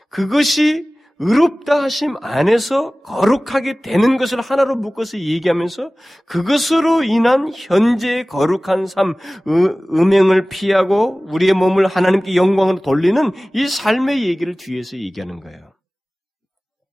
그것이 의롭다 하심 안에서 거룩하게 되는 것을 하나로 묶어서 얘기하면서 그것으로 인한 현재의 거룩한 삶, 음행을 피하고 우리의 몸을 하나님께 영광으로 돌리는 이 삶의 얘기를 뒤에서 얘기하는 거예요.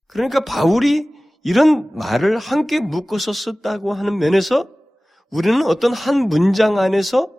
그러니까 바울이 이런 말을 함께 묶어서 썼다고 하는 면에서 우리는 어떤 한 문장 안에서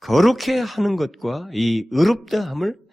거룩해 하는 것과 이 의롭다함을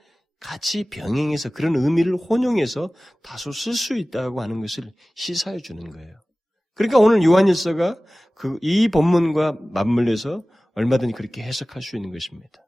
같이 병행해서 그런 의미를 혼용해서 다소 쓸 수 있다고 하는 것을 시사해 주는 거예요. 그러니까 오늘 요한일서가 그 이 본문과 맞물려서 얼마든지 그렇게 해석할 수 있는 것입니다.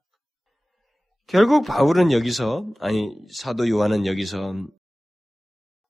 결국 바울은 여기서 아니 사도 요한은 여기서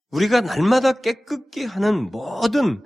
우리가 날마다 깨끗게 하는 모든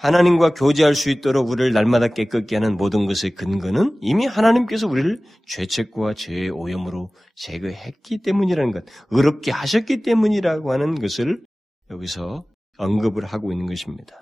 하나님과 교제할 수 있도록 우리를 날마다 깨끗게 하는 모든 것의 근거는 이미 하나님께서 우리를 죄책과 죄의 오염으로 제거했기 때문이라는 것, 의롭게 하셨기 때문이라고 하는 것을 여기서 언급을 하고 있는 것입니다.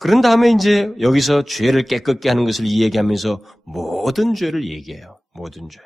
그런 다음에 이제 여기서 죄를 깨끗게 하는 것을 이야기하면서 모든 죄를 얘기해요. 모든 죄.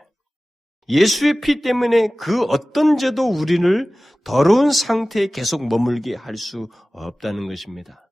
예수의 피 때문에 그 어떤 죄도 우리를 더러운 상태에 계속 머물게 할 수 없다는 것입니다.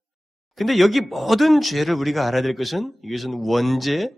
근데 여기 모든 죄를 우리가 알아야 될 것은 이것은 원죄,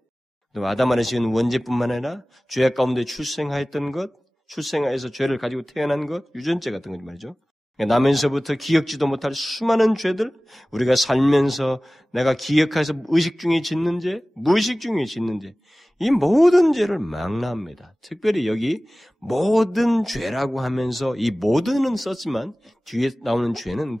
또 아담 안에 지은 원죄뿐만 아니라 죄 가운데 출생하였던 것, 출생하여서 죄를 가지고 태어난 것, 유전죄 같은 것 말이죠. 그러니까 나면서부터 기억지도 못할 수많은 죄들, 우리가 살면서 내가 기억해서 의식 중에 짓는 죄, 무의식 중에 짓는 죄, 이 모든 죄를 망라합니다. 특별히 여기 모든 죄라고 하면서 이 모든은 썼지만 뒤에 나오는 죄는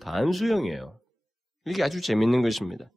단수형이에요. 이게 아주 재밌는 것입니다.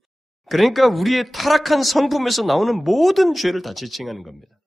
그러니까 우리의 타락한 성품에서 나오는 모든 죄를 다 지칭하는 겁니다.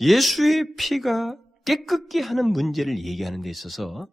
예수의 피가 깨끗게 하는 문제를 얘기하는 데 있어서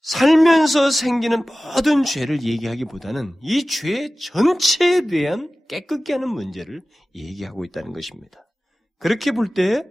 살면서 생기는 모든 죄를 얘기하기보다는 이 죄 전체에 대한 깨끗게 하는 문제를 얘기하고 있다는 것입니다. 그렇게 볼 때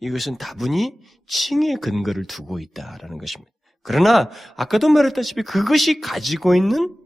이것은 다분히 칭의 근거를 두고 있다라는 것입니다. 그러나 아까도 말했다시피 그것이 가지고 있는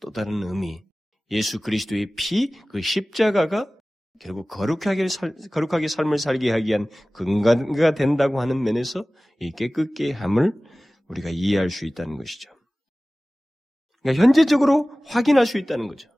또 다른 의미, 예수 그리스도의 피, 그 십자가가 결국 거룩하게, 살, 거룩하게 삶을 살게 하기 위한 근거가 된다고 하는 면에서 이 깨끗게 함을 우리가 이해할 수 있다는 것이죠. 그러니까 현재적으로 확인할 수 있다는 거죠.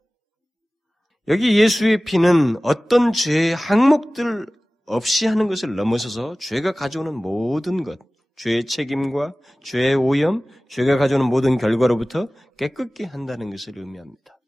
여기 예수의 피는 어떤 죄의 항목들 없이 하는 것을 넘어서서 죄가 가져오는 모든 것, 죄의 책임과 죄의 오염, 죄가 가져오는 모든 결과로부터 깨끗게 한다는 것을 의미합니다.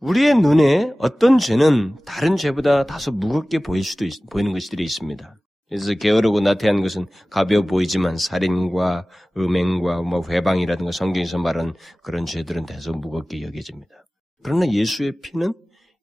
우리의 눈에 어떤 죄는 다른 죄보다 다소 무겁게 보일 수도 있, 보이는 것들이 있습니다. 그래서 게으르고 나태한 것은 가벼워 보이지만 살인과 음행과 뭐 회방이라든가 성경에서 말하는 그런 죄들은 대서 무겁게 여겨집니다. 그러나 예수의 피는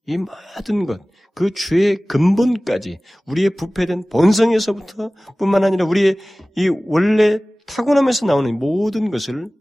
이 모든 것, 그 죄의 근본까지 우리의 부패된 본성에서부터 뿐만 아니라 우리의 이 원래 타고남에서 나오는 모든 것을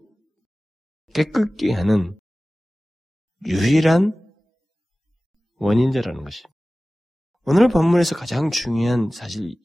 깨끗게 하는 유일한 원인자라는 것입니다. 오늘 본문에서 가장 중요한 사실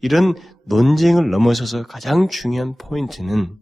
이런 논쟁을 넘어서서 가장 중요한 포인트는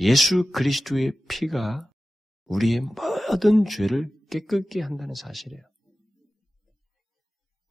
예수 그리스도의 피가 우리의 모든 죄를 깨끗게 한다는 사실이에요.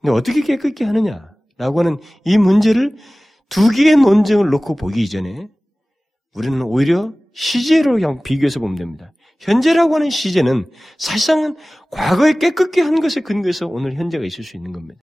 근데 어떻게 깨끗게 하느냐라고 하는 이 문제를 두 개의 논쟁을 놓고 보기 이전에 우리는 오히려 시제로 비교해서 보면 됩니다. 현재라고 하는 시제는 사실상은 과거에 깨끗게 한 것에 근거해서 오늘 현재가 있을 수 있는 겁니다.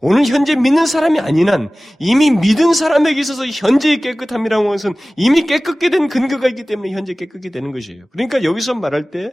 오늘 현재 믿는 사람이 한 이미 믿은 사람에게 있어서 현재의 깨끗함이라는 것은 이미 깨끗게 된 근거가 있기 때문에 현재 깨끗게 되는 것이에요. 그러니까 여기서 말할 때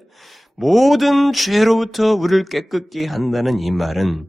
모든 죄로부터 우리를 깨끗게 한다는 이 말은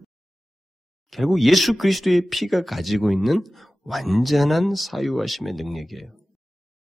결국 예수 그리스도의 피가 가지고 있는 완전한 사유하심의 능력이에요.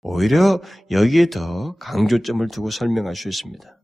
오히려 여기에 더 강조점을 두고 설명할 수 있습니다.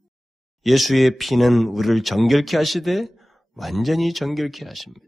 예수의 피는 우리를 정결케 하시되 완전히 정결케 하십니다.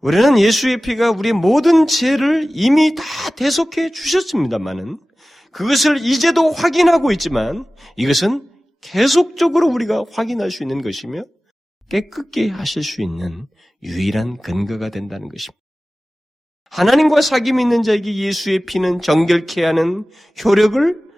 우리는 예수의 피가 우리의 모든 죄를 이미 다 대속해 주셨습니다만은 그것을 이제도 확인하고 있지만 이것은 계속적으로 우리가 확인할 수 있는 것이며 깨끗게 하실 수 있는 유일한 근거가 된다는 것입니다. 하나님과 사귐이 있는 자에게 예수의 피는 정결케 하는 효력을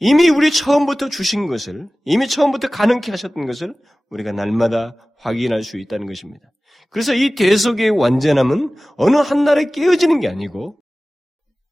이미 우리 처음부터 주신 것을, 이미 처음부터 가능케 하셨던 것을 우리가 날마다 확인할 수 있다는 것입니다. 그래서 이 대속의 완전함은 어느 한날에 깨어지는 게 아니고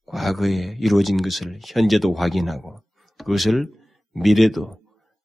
과거에 이루어진 것을 현재도 확인하고 그것을 미래도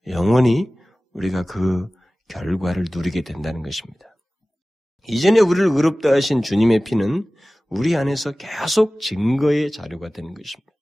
영원히 우리가 그 결과를 누리게 된다는 것입니다. 이전에 우리를 의롭다 하신 주님의 피는 우리 안에서 계속 증거의 자료가 되는 것입니다.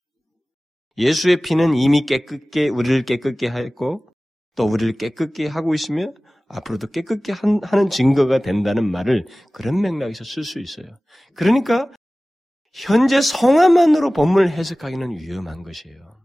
예수의 피는 이미 깨끗게 우리를 깨끗게 하였고 또 우리를 깨끗게 하고 있으며 앞으로도 깨끗게 하는 증거가 된다는 말을 그런 맥락에서 쓸 수 있어요. 그러니까 현재 성화만으로 본문을 해석하기는 위험한 것이에요.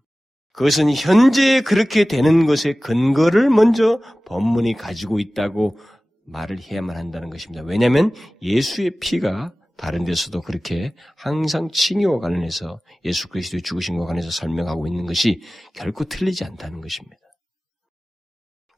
그것은 현재 그렇게 되는 것의 근거를 먼저 본문이 가지고 있다고 말을 해야만 한다는 것입니다. 왜냐하면 예수의 피가 다른 데서도 그렇게 항상 칭의와 관련해서 예수 그리스도의 죽으심과 관련해서 설명하고 있는 것이 결코 틀리지 않다는 것입니다.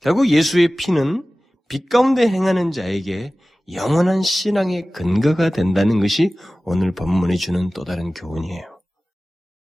결국 예수의 피는 빛 가운데 행하는 자에게 영원한 신앙의 근거가 된다는 것이 오늘 본문이 주는 또 다른 교훈이에요.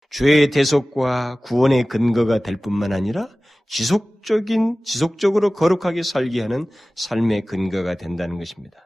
죄의 대속과 구원의 근거가 될 뿐만 아니라 지속적인, 지속적으로 거룩하게 살게 하는 삶의 근거가 된다는 것입니다.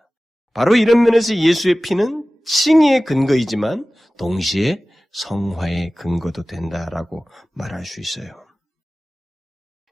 바로 이런 면에서 예수의 피는 칭의의 근거이지만 동시에 성화의 근거도 된다라고 말할 수 있어요.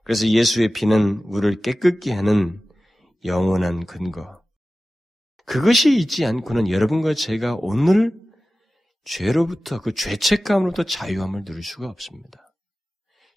그래서 예수의 피는 우리를 깨끗게 하는 영원한 근거. 그것이 있지 않고는 여러분과 제가 오늘 죄로부터 그 죄책감으로부터 자유함을 누릴 수가 없습니다.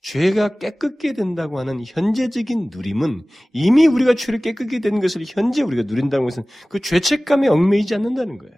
죄가 깨끗게 된다고 하는 현재적인 누림은 이미 우리가 죄를 깨끗게 된 것을 현재 우리가 누린다는 것은 그 죄책감에 얽매이지 않는다는 거예요.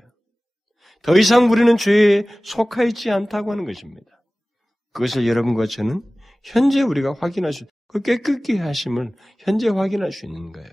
더 이상 우리는 죄에 속하 있지 않다고 하는 것입니다. 그것을 여러분과 저는 현재 우리가 확인할 수, 그 깨끗게 하심을 현재 확인할 수 있는 거예요.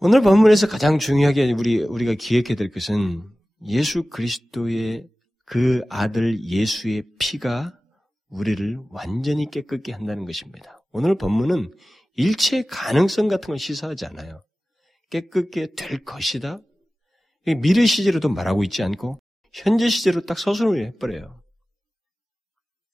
오늘 본문에서 가장 중요하게 우리, 우리가 기억해야 될 것은 예수 그리스도의 그 아들 예수의 피가 우리를 완전히 깨끗게 한다는 것입니다. 오늘 본문은 일체의 가능성 같은 걸 시사하지 않아요. 깨끗게 될 것이다. 미래 시제로도 말하고 있지 않고 현재 시제로 딱 서술을 해버려요.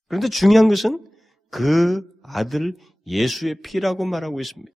그런데 중요한 것은 그 아들 예수의 피라고 말하고 있습니다.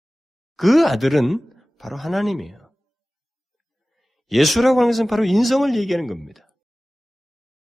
그 아들은 바로 하나님이에요. 예수라고 하는 것은 바로 인성을 얘기하는 겁니다.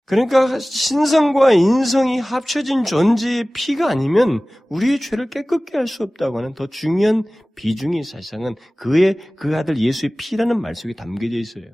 그러니까 신성과 인성이 합쳐진 존재의 피가 아니면 우리의 죄를 깨끗게 할 수 없다고 하는 더 중요한 비중이 사실상은 그의 그 아들 예수의 피라는 말 속에 담겨져 있어요.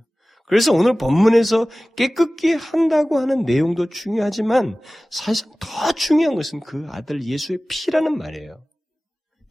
그래서 오늘 본문에서 깨끗게 한다고 하는 내용도 중요하지만 사실상 더 중요한 것은 그 아들 예수의 피라는 말이에요.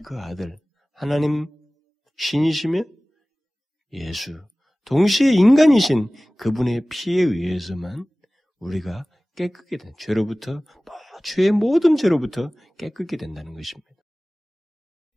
그 아들 하나님 신이시며 예수 동시에 인간이신 그분의 피에 의해서만 우리가 깨끗게 된 죄로부터 뭐 죄의 모든 죄로부터 깨끗게 된다는 것입니다.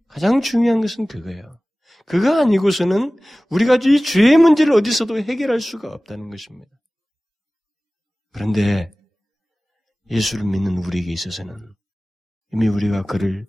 가장 중요한 것은 그거예요. 그거 아니고서는 우리가 이 죄의 문제를 어디서도 해결할 수가 없다는 것입니다. 그런데 예수를 믿는 우리에게 있어서는 이미 우리가 그를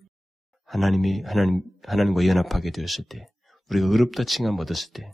하나님이 하나님 하나님과 연합하게 되었을 때 우리가 의롭다 칭함 얻었을 때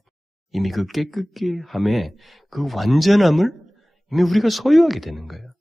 이미 그 깨끗게 함에 그 완전함을 이미 우리가 소유하게 되는 거예요.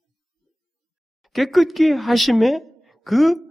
깨끗게 하심에 그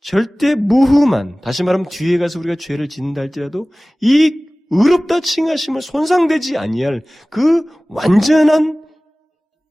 절대 무흠한, 다시 말하면 뒤에 가서 우리가 죄를 짓는다 할지라도 이 의롭다 칭하심을 손상되지 아니할 그 완전한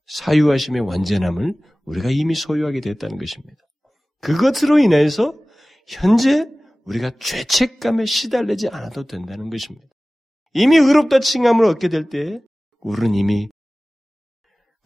사유하심의 완전함을 우리가 이미 소유하게 됐다는 것입니다. 그것으로 인해서 현재 우리가 죄책감에 시달리지 않아도 된다는 것입니다. 이미 의롭다 칭함을 얻게 될 때 우리는 이미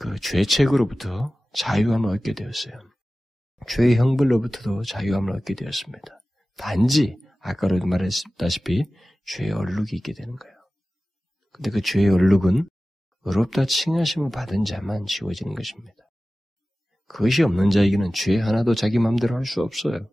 그 죄책으로부터 자유함을 얻게 되었어요. 죄의 형벌로부터도 자유함을 얻게 되었습니다. 단지 아까도 말했다시피 죄의 얼룩이 있게 되는 거예요. 근데 그 죄의 얼룩은 의롭다 칭하심을 받은 자만 지워지는 것입니다. 그것이 없는 자에게는 죄 하나도 자기 마음대로 할 수 없어요.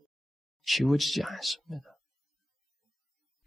지워지지 않습니다.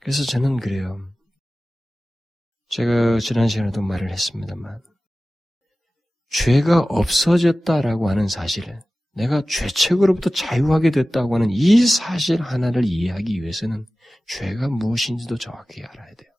그래서 저는 그래요. 제가 지난 시간에도 말을 했습니다만, 죄가 없어졌다라고 하는 사실을 내가 죄책으로부터 자유하게 됐다고 하는 이 사실 하나를 이해하기 위해서는 죄가 무엇인지도 정확히 알아야 돼요.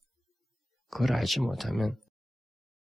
그걸 알지 못하면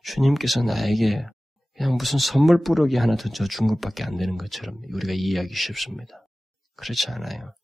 주님께서 나에게 그냥 무슨 선물 뿌러기 하나 던져준 것밖에 안 되는 것처럼 우리가 이해하기 쉽습니다. 그렇지 않아요.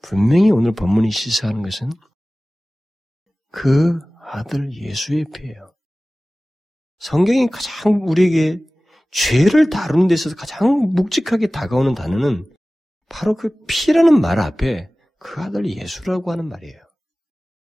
분명히 오늘 본문이 시사하는 것은 그 아들 예수의 피예요. 성경이 가장 우리에게 죄를 다루는 데 있어서 가장 묵직하게 다가오는 단어는 바로 그 피라는 말 앞에 그 아들 예수라고 하는 말이에요.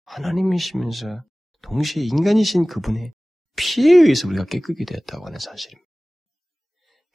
하나님이시면서 동시에 인간이신 그분의 피에 의해서 우리가 깨끗게 되었다고 하는 사실입니다.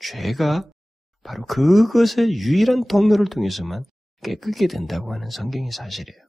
죄가 바로 그것의 유일한 통로를 통해서만 깨끗게 된다고 하는 성경의 사실이에요.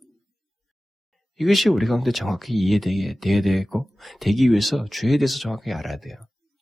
이것이 우리 가운데 정확히 이해되게 돼야 되고 되기 위해서 죄에 대해서 정확히 알아야 돼요.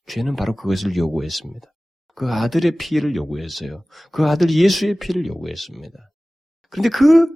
죄는 바로 그것을 요구했습니다. 그 아들의 피를 요구했어요. 그 아들 예수의 피를 요구했습니다. 그런데 그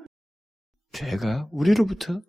죄가 우리로부터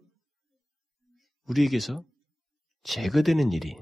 우리에게서 제거되는 일이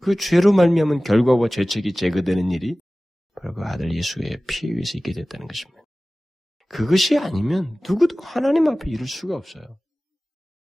그 죄로 말미암은 결과와 죄책이 제거되는 일이 바로 그 아들 예수의 피에 의해서 있게 됐다는 것입니다. 그것이 아니면 누구도 하나님 앞에 이룰 수가 없어요.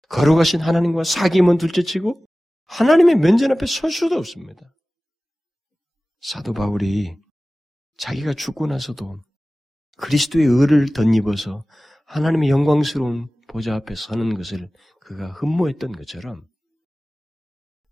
거룩하신 하나님과 사귐은 둘째치고 하나님의 면전 앞에 설 수도 없습니다. 사도 바울이 자기가 죽고 나서도 그리스도의 의를 덧입어서 하나님의 영광스러운 보좌 앞에 서는 것을 그가 흠모했던 것처럼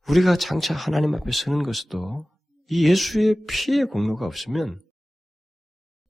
우리가 장차 하나님 앞에 서는 것도 이 예수의 피의 공로가 없으면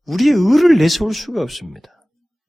우리의 의를 내세울 수가 없습니다.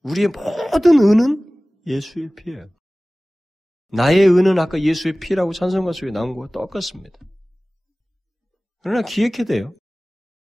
우리의 모든 의는 예수의 피예요. 나의 의는 아까 예수의 피라고 찬송가 속에 나온 것과 똑같습니다. 그러나 기억해야 돼요.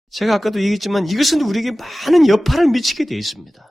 제가 아까도 얘기했지만 이것은 우리에게 많은 여파를 미치게 되어 있습니다.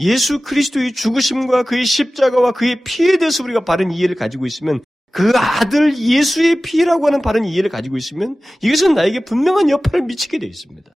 예수 그리스도의 죽으심과 그의 십자가와 그의 피에 대해서 우리가 바른 이해를 가지고 있으면 그 아들 예수의 피라고 하는 바른 이해를 가지고 있으면 이것은 나에게 분명한 여파를 미치게 되어 있습니다.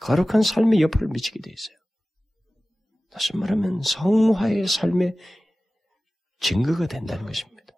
거룩한 삶의 여파를 미치게 되어 있어요. 다시 말하면 성화의 삶의 증거가 된다는 것입니다.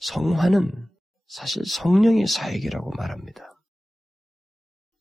성화는 사실 성령의 사역이라고 말합니다.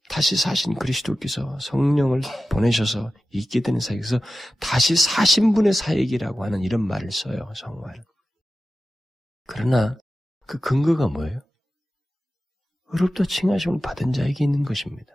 다시 사신 그리스도께서 성령을 보내셔서 있게 되는 사역에서 다시 사신 분의 사역이라고 하는 이런 말을 써요, 성화를. 그러나 그 근거가 뭐예요? 의롭다 칭하심을 받은 자에게 있는 것입니다.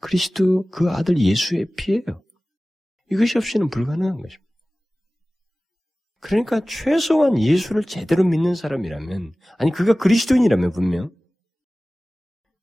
그리스도 그 아들 예수의 피예요. 이것이 없이는 불가능한 것입니다. 그러니까 최소한 예수를 제대로 믿는 사람이라면, 아니 그가 그리스도인이라면 분명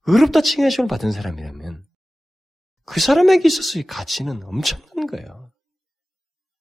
의롭다 칭하심을 받은 사람이라면 그 사람에게 있어서의 가치는 엄청난 거예요.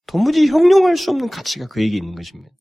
도무지 형용할 수 없는 가치가 그에게 있는 것입니다.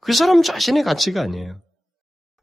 그 사람 자신의 가치가 아니에요.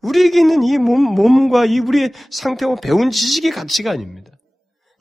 우리에게 있는 이 몸, 몸과 이 우리의 상태와 배운 지식의 가치가 아닙니다.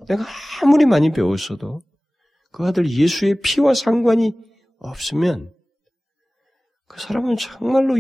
내가 아무리 많이 배웠어도 그 아들 예수의 피와 상관이 없으면 그 사람은 정말로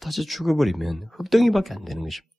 다시 죽어버리면 흙덩이밖에 안 되는 것입니다.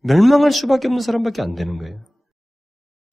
멸망할 수밖에 없는 사람밖에 안 되는 거예요.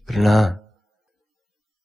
그러나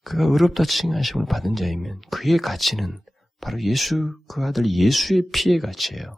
그가 의롭다 칭하심을 받은 자이면 그의 가치는 바로 예수 그 아들 예수의 피의 가치예요.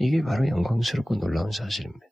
이게 바로 영광스럽고 놀라운 사실입니다.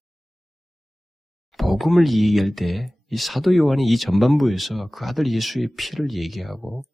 복음을 얘기할 때 이 사도 요한이 이 전반부에서 그 아들 예수의 피를 얘기하고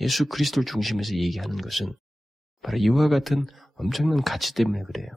예수 그리스도를 중심에서 얘기하는 것은 바로 이와 같은 엄청난 가치 때문에 그래요.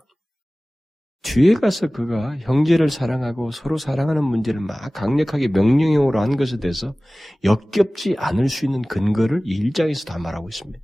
뒤에 가서 그가 형제를 사랑하고 서로 사랑하는 문제를 막 강력하게 명령형으로 한 것에 대해서 역겹지 않을 수 있는 근거를 이 1장에서 다 말하고 있습니다.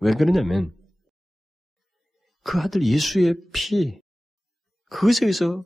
왜 그러냐면 그 아들 예수의 피 그것에 의해서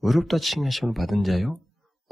어렵다 칭하심을 받은 자요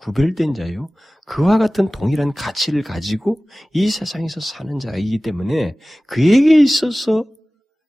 구별된 자요 그와 같은 동일한 가치를 가지고 이 세상에서 사는 자이기 때문에 그에게 있어서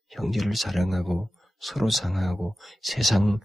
형제를 사랑하고 서로 상하고 세상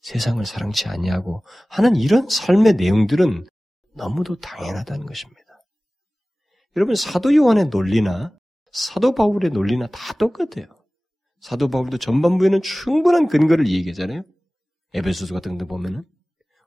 세상을 사랑치 아니하고 하는 이런 삶의 내용들은 너무도 당연하다는 것입니다. 여러분 사도 요한의 논리나 사도 바울의 논리나 다 똑같아요. 사도 바울도 전반부에는 충분한 근거를 얘기하잖아요. 에베소서 같은 데 보면은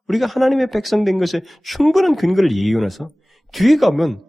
우리가 하나님의 백성 된 것에 충분한 근거를 나서 뒤에 가면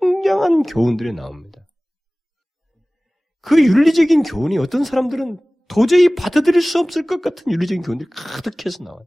굉장한 교훈들이 나옵니다. 그 윤리적인 교훈이 어떤 사람들은 도저히 받아들일 수 없을 것 같은 윤리적인 교훈들이 가득해서 나와요.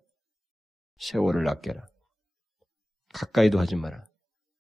세월을 아껴라. 가까이도 하지 마라.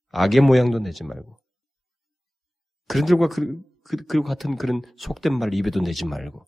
악의 모양도 내지 말고. 그런들과 그, 그, 그 같은 그런 속된 말 입에도 내지 말고.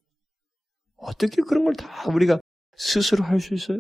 어떻게 그런 걸 다 우리가 스스로 할 수 있어요?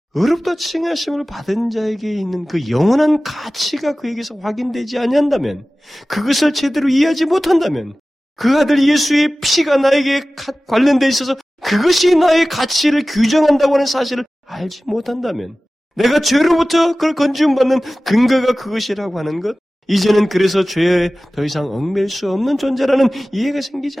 어렵다 칭하심을 받은 자에게 있는 그 영원한 가치가 그에게서 확인되지 아니한다면, 그것을 제대로 이해하지 못한다면, 그 아들 예수의 피가 나에게 관련돼 있어서 그것이 나의 가치를 규정한다고 하는 사실을 알지 못한다면 내가 죄로부터 그걸 건지움받는 근거가 그것이라고 하는 것 이제는 그래서 죄에 더 이상 얽매일 수 없는 존재라는 이해가 생기지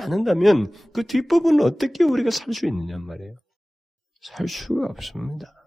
않는다면 그 뒷부분은 어떻게 우리가 살 수 있느냐 말이에요. 살 수가 없습니다.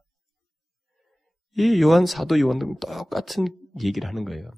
이 요한 사도 요한도 똑같은 얘기를 하는 거예요.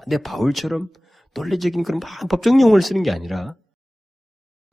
근데 바울처럼 논리적인 그런 법적 용어를 쓰는 게 아니라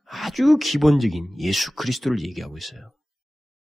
아주 기본적인 예수 그리스도를 얘기하고 있어요.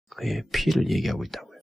그의 피를 얘기하고 있다고요.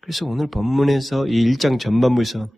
그래서 오늘 본문에서 이 1장 전반부에서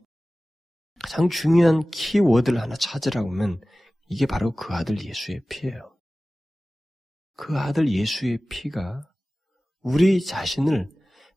가장 중요한 키워드를 하나 찾으라고 하면 이게 바로 그 아들 예수의 피예요. 그 아들 예수의 피가 우리 자신을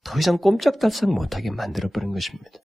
더 이상 꼼짝달싹 못하게 만들어버린 것입니다.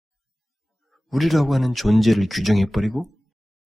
우리라고 하는 존재를 규정해버리고,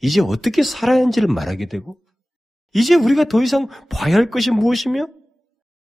이제 어떻게 살아야 하는지를 말하게 되고, 이제 우리가 더 이상 봐야 할 것이 무엇이며,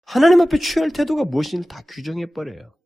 하나님 앞에 취할 태도가 무엇인지 다 규정해버려요.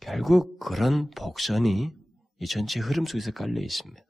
결국 그런 복선이 이 전체 흐름 속에서 깔려 있습니다.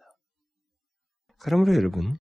그러므로 여러분,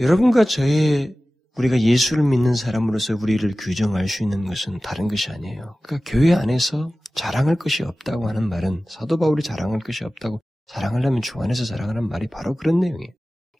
여러분과 저의 우리가 예수를 믿는 사람으로서 우리를 규정할 수 있는 것은 다른 것이 아니에요. 그러니까 교회 안에서 자랑할 것이 없다고 하는 말은 사도 바울이 자랑할 것이 없다고 자랑하려면 주 안에서 자랑하는 말이 바로 그런 내용이에요.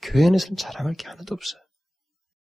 교회 안에서는 자랑할 게 하나도 없어요.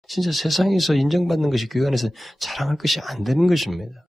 진짜 세상에서 인정받는 것이 교회 안에서 자랑할 것이 안 되는 것입니다.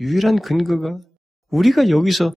유일한 근거가 우리가 여기서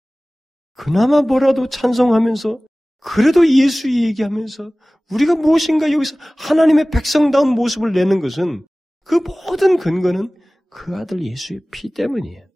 그나마 뭐라도 찬송하면서 그래도 예수 얘기하면서 우리가 무엇인가 여기서 하나님의 백성다운 모습을 내는 것은 그 모든 근거는 그 아들 예수의 피 때문이에요.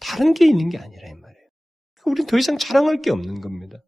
다른 게 있는 게 아니라 이 말이에요. 우리는 더 이상 자랑할 게 없는 겁니다.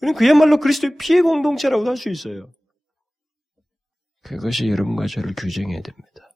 우리는 그야말로 그리스도의 피의 공동체라고도 할 수 있어요. 그것이 여러분과 저를 규정해야 됩니다.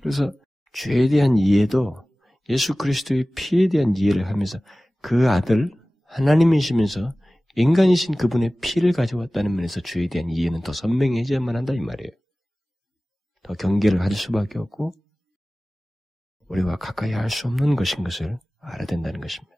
그래서 죄에 대한 이해도 예수 그리스도의 피에 대한 이해를 하면서 그 아들 하나님이시면서 인간이신 그분의 피를 가져왔다는 면에서 죄에 대한 이해는 더 선명해져야만 한다 이 말이에요. 더 경계를 가질 수밖에 없고 우리와 가까이 할 수 없는 것인 것을 알아야 된다는 것입니다.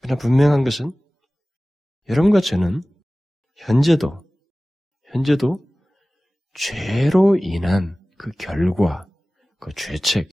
그러나 분명한 것은 여러분과 저는 현재도 현재도 죄로 인한 그 결과, 그 죄책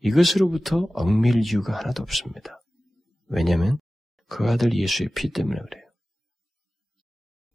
이것으로부터 얽밀 이유가 하나도 없습니다. 왜냐하면 그 아들 예수의 피 때문에 그래요.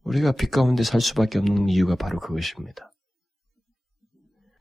우리가 빛 가운데 살 수밖에 없는 이유가 바로 그것입니다.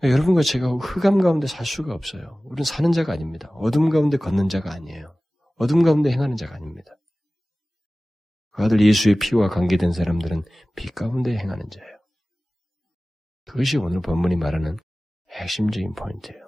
여러분과 제가 흑암 가운데 살 수가 없어요. 우리는 사는 자가 아닙니다. 어둠 가운데 걷는 자가 아니에요. 어둠 가운데 행하는 자가 아닙니다. 그 아들 예수의 피와 관계된 사람들은 빛 가운데 행하는 자예요. 그것이 오늘 본문이 말하는 핵심적인 포인트예요.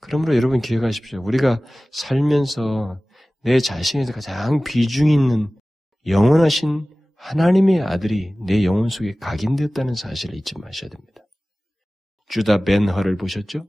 그러므로 여러분 기억하십시오. 우리가 살면서 내 자신에서 가장 비중 있는 영원하신 하나님의 아들이 내 영혼 속에 각인되었다는 사실을 잊지 마셔야 됩니다. 주다 벤허를 보셨죠?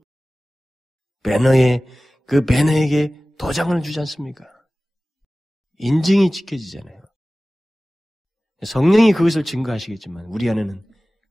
배너에 그 배너에게 도장을 주지 않습니까? 인증이 지켜지잖아요. 성령이 그것을 증거하시겠지만 우리 안에는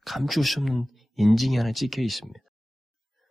감출 수 없는 인증이 하나 찍혀 있습니다.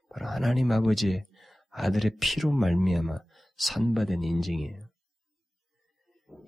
바로 하나님 아버지의 아들의 피로 말미암아 산받은 인증이에요.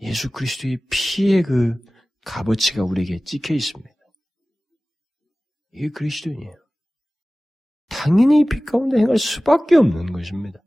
예수 그리스도의 피의 그 값어치가 우리에게 찍혀 있습니다. 이게 그리스도인이에요. 당연히 빛 가운데 행할 수밖에 없는 것입니다.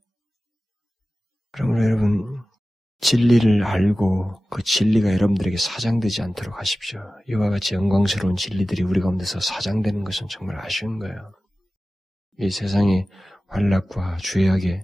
그러므로 여러분 진리를 알고 그 진리가 여러분들에게 사장되지 않도록 하십시오. 이와 같이 영광스러운 진리들이 우리 가운데서 사장되는 것은 정말 아쉬운 거예요. 이 세상의 환락과 죄악에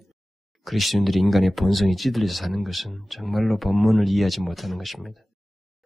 그리스도인들이 인간의 본성이 찌들려서 사는 것은 정말로 본문을 이해하지 못하는 것입니다.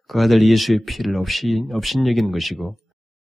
그 아들 예수의 피를 없이, 없인 여기는 것이고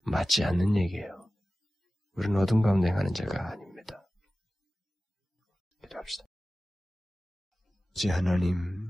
맞지 않는 얘기예요. 우리는 어둠 가운데 가는 자가 아닙니다. 기도합시다. 지 하나님,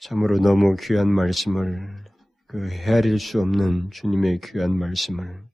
참으로 너무 귀한 말씀을, 그 헤아릴 수 없는 주님의 귀한 말씀을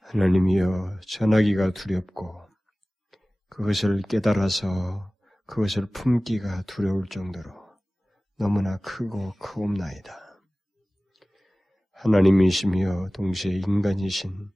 하나님이여 전하기가 두렵고 그것을 깨달아서 그것을 품기가 두려울 정도로 너무나 크고 크옵나이다. 하나님이시며 동시에 인간이신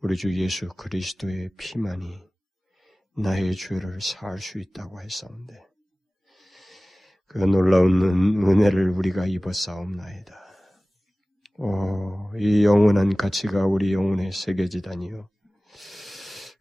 우리 주 예수 그리스도의 피만이 나의 죄를 사할 수 있다고 했사온데 그 놀라운 은혜를 우리가 입었사옵나이다. 오, 이 영원한 가치가 우리 영혼에 새겨지다니요.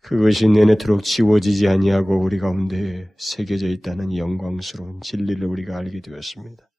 그것이 내내토록 지워지지 아니하고 우리 가운데 새겨져 있다는 영광스러운 진리를 우리가 알게 되었습니다.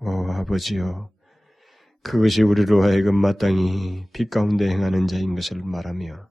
오, 아버지여, 그것이 우리로 하여금 마땅히 빛 가운데 행하는 자인 것을 말하며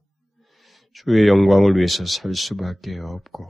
주의 영광을 위해서 살 수밖에 없고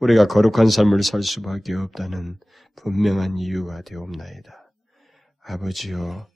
우리가 거룩한 삶을 살 수밖에 없다는 분명한 이유가 되옵나이다. 아버지여,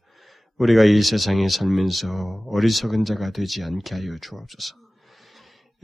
우리가 이 세상에 살면서 어리석은 자가 되지 않게 하여 주옵소서.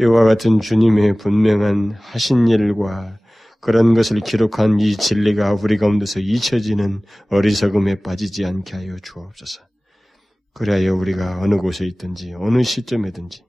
이와 같은 주님의 분명한 하신 일과 그런 것을 기록한 이 진리가 우리 가운데서 잊혀지는 어리석음에 빠지지 않게 하여 주옵소서. 그래야 우리가 어느 곳에 있든지 어느 시점에든지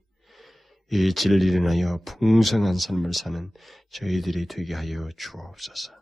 이 진리를 인하여 풍성한 삶을 사는 저희들이 되게 하여 주옵소서.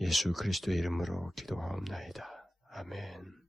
예수 그리스도의 이름으로 기도하옵나이다. 아멘.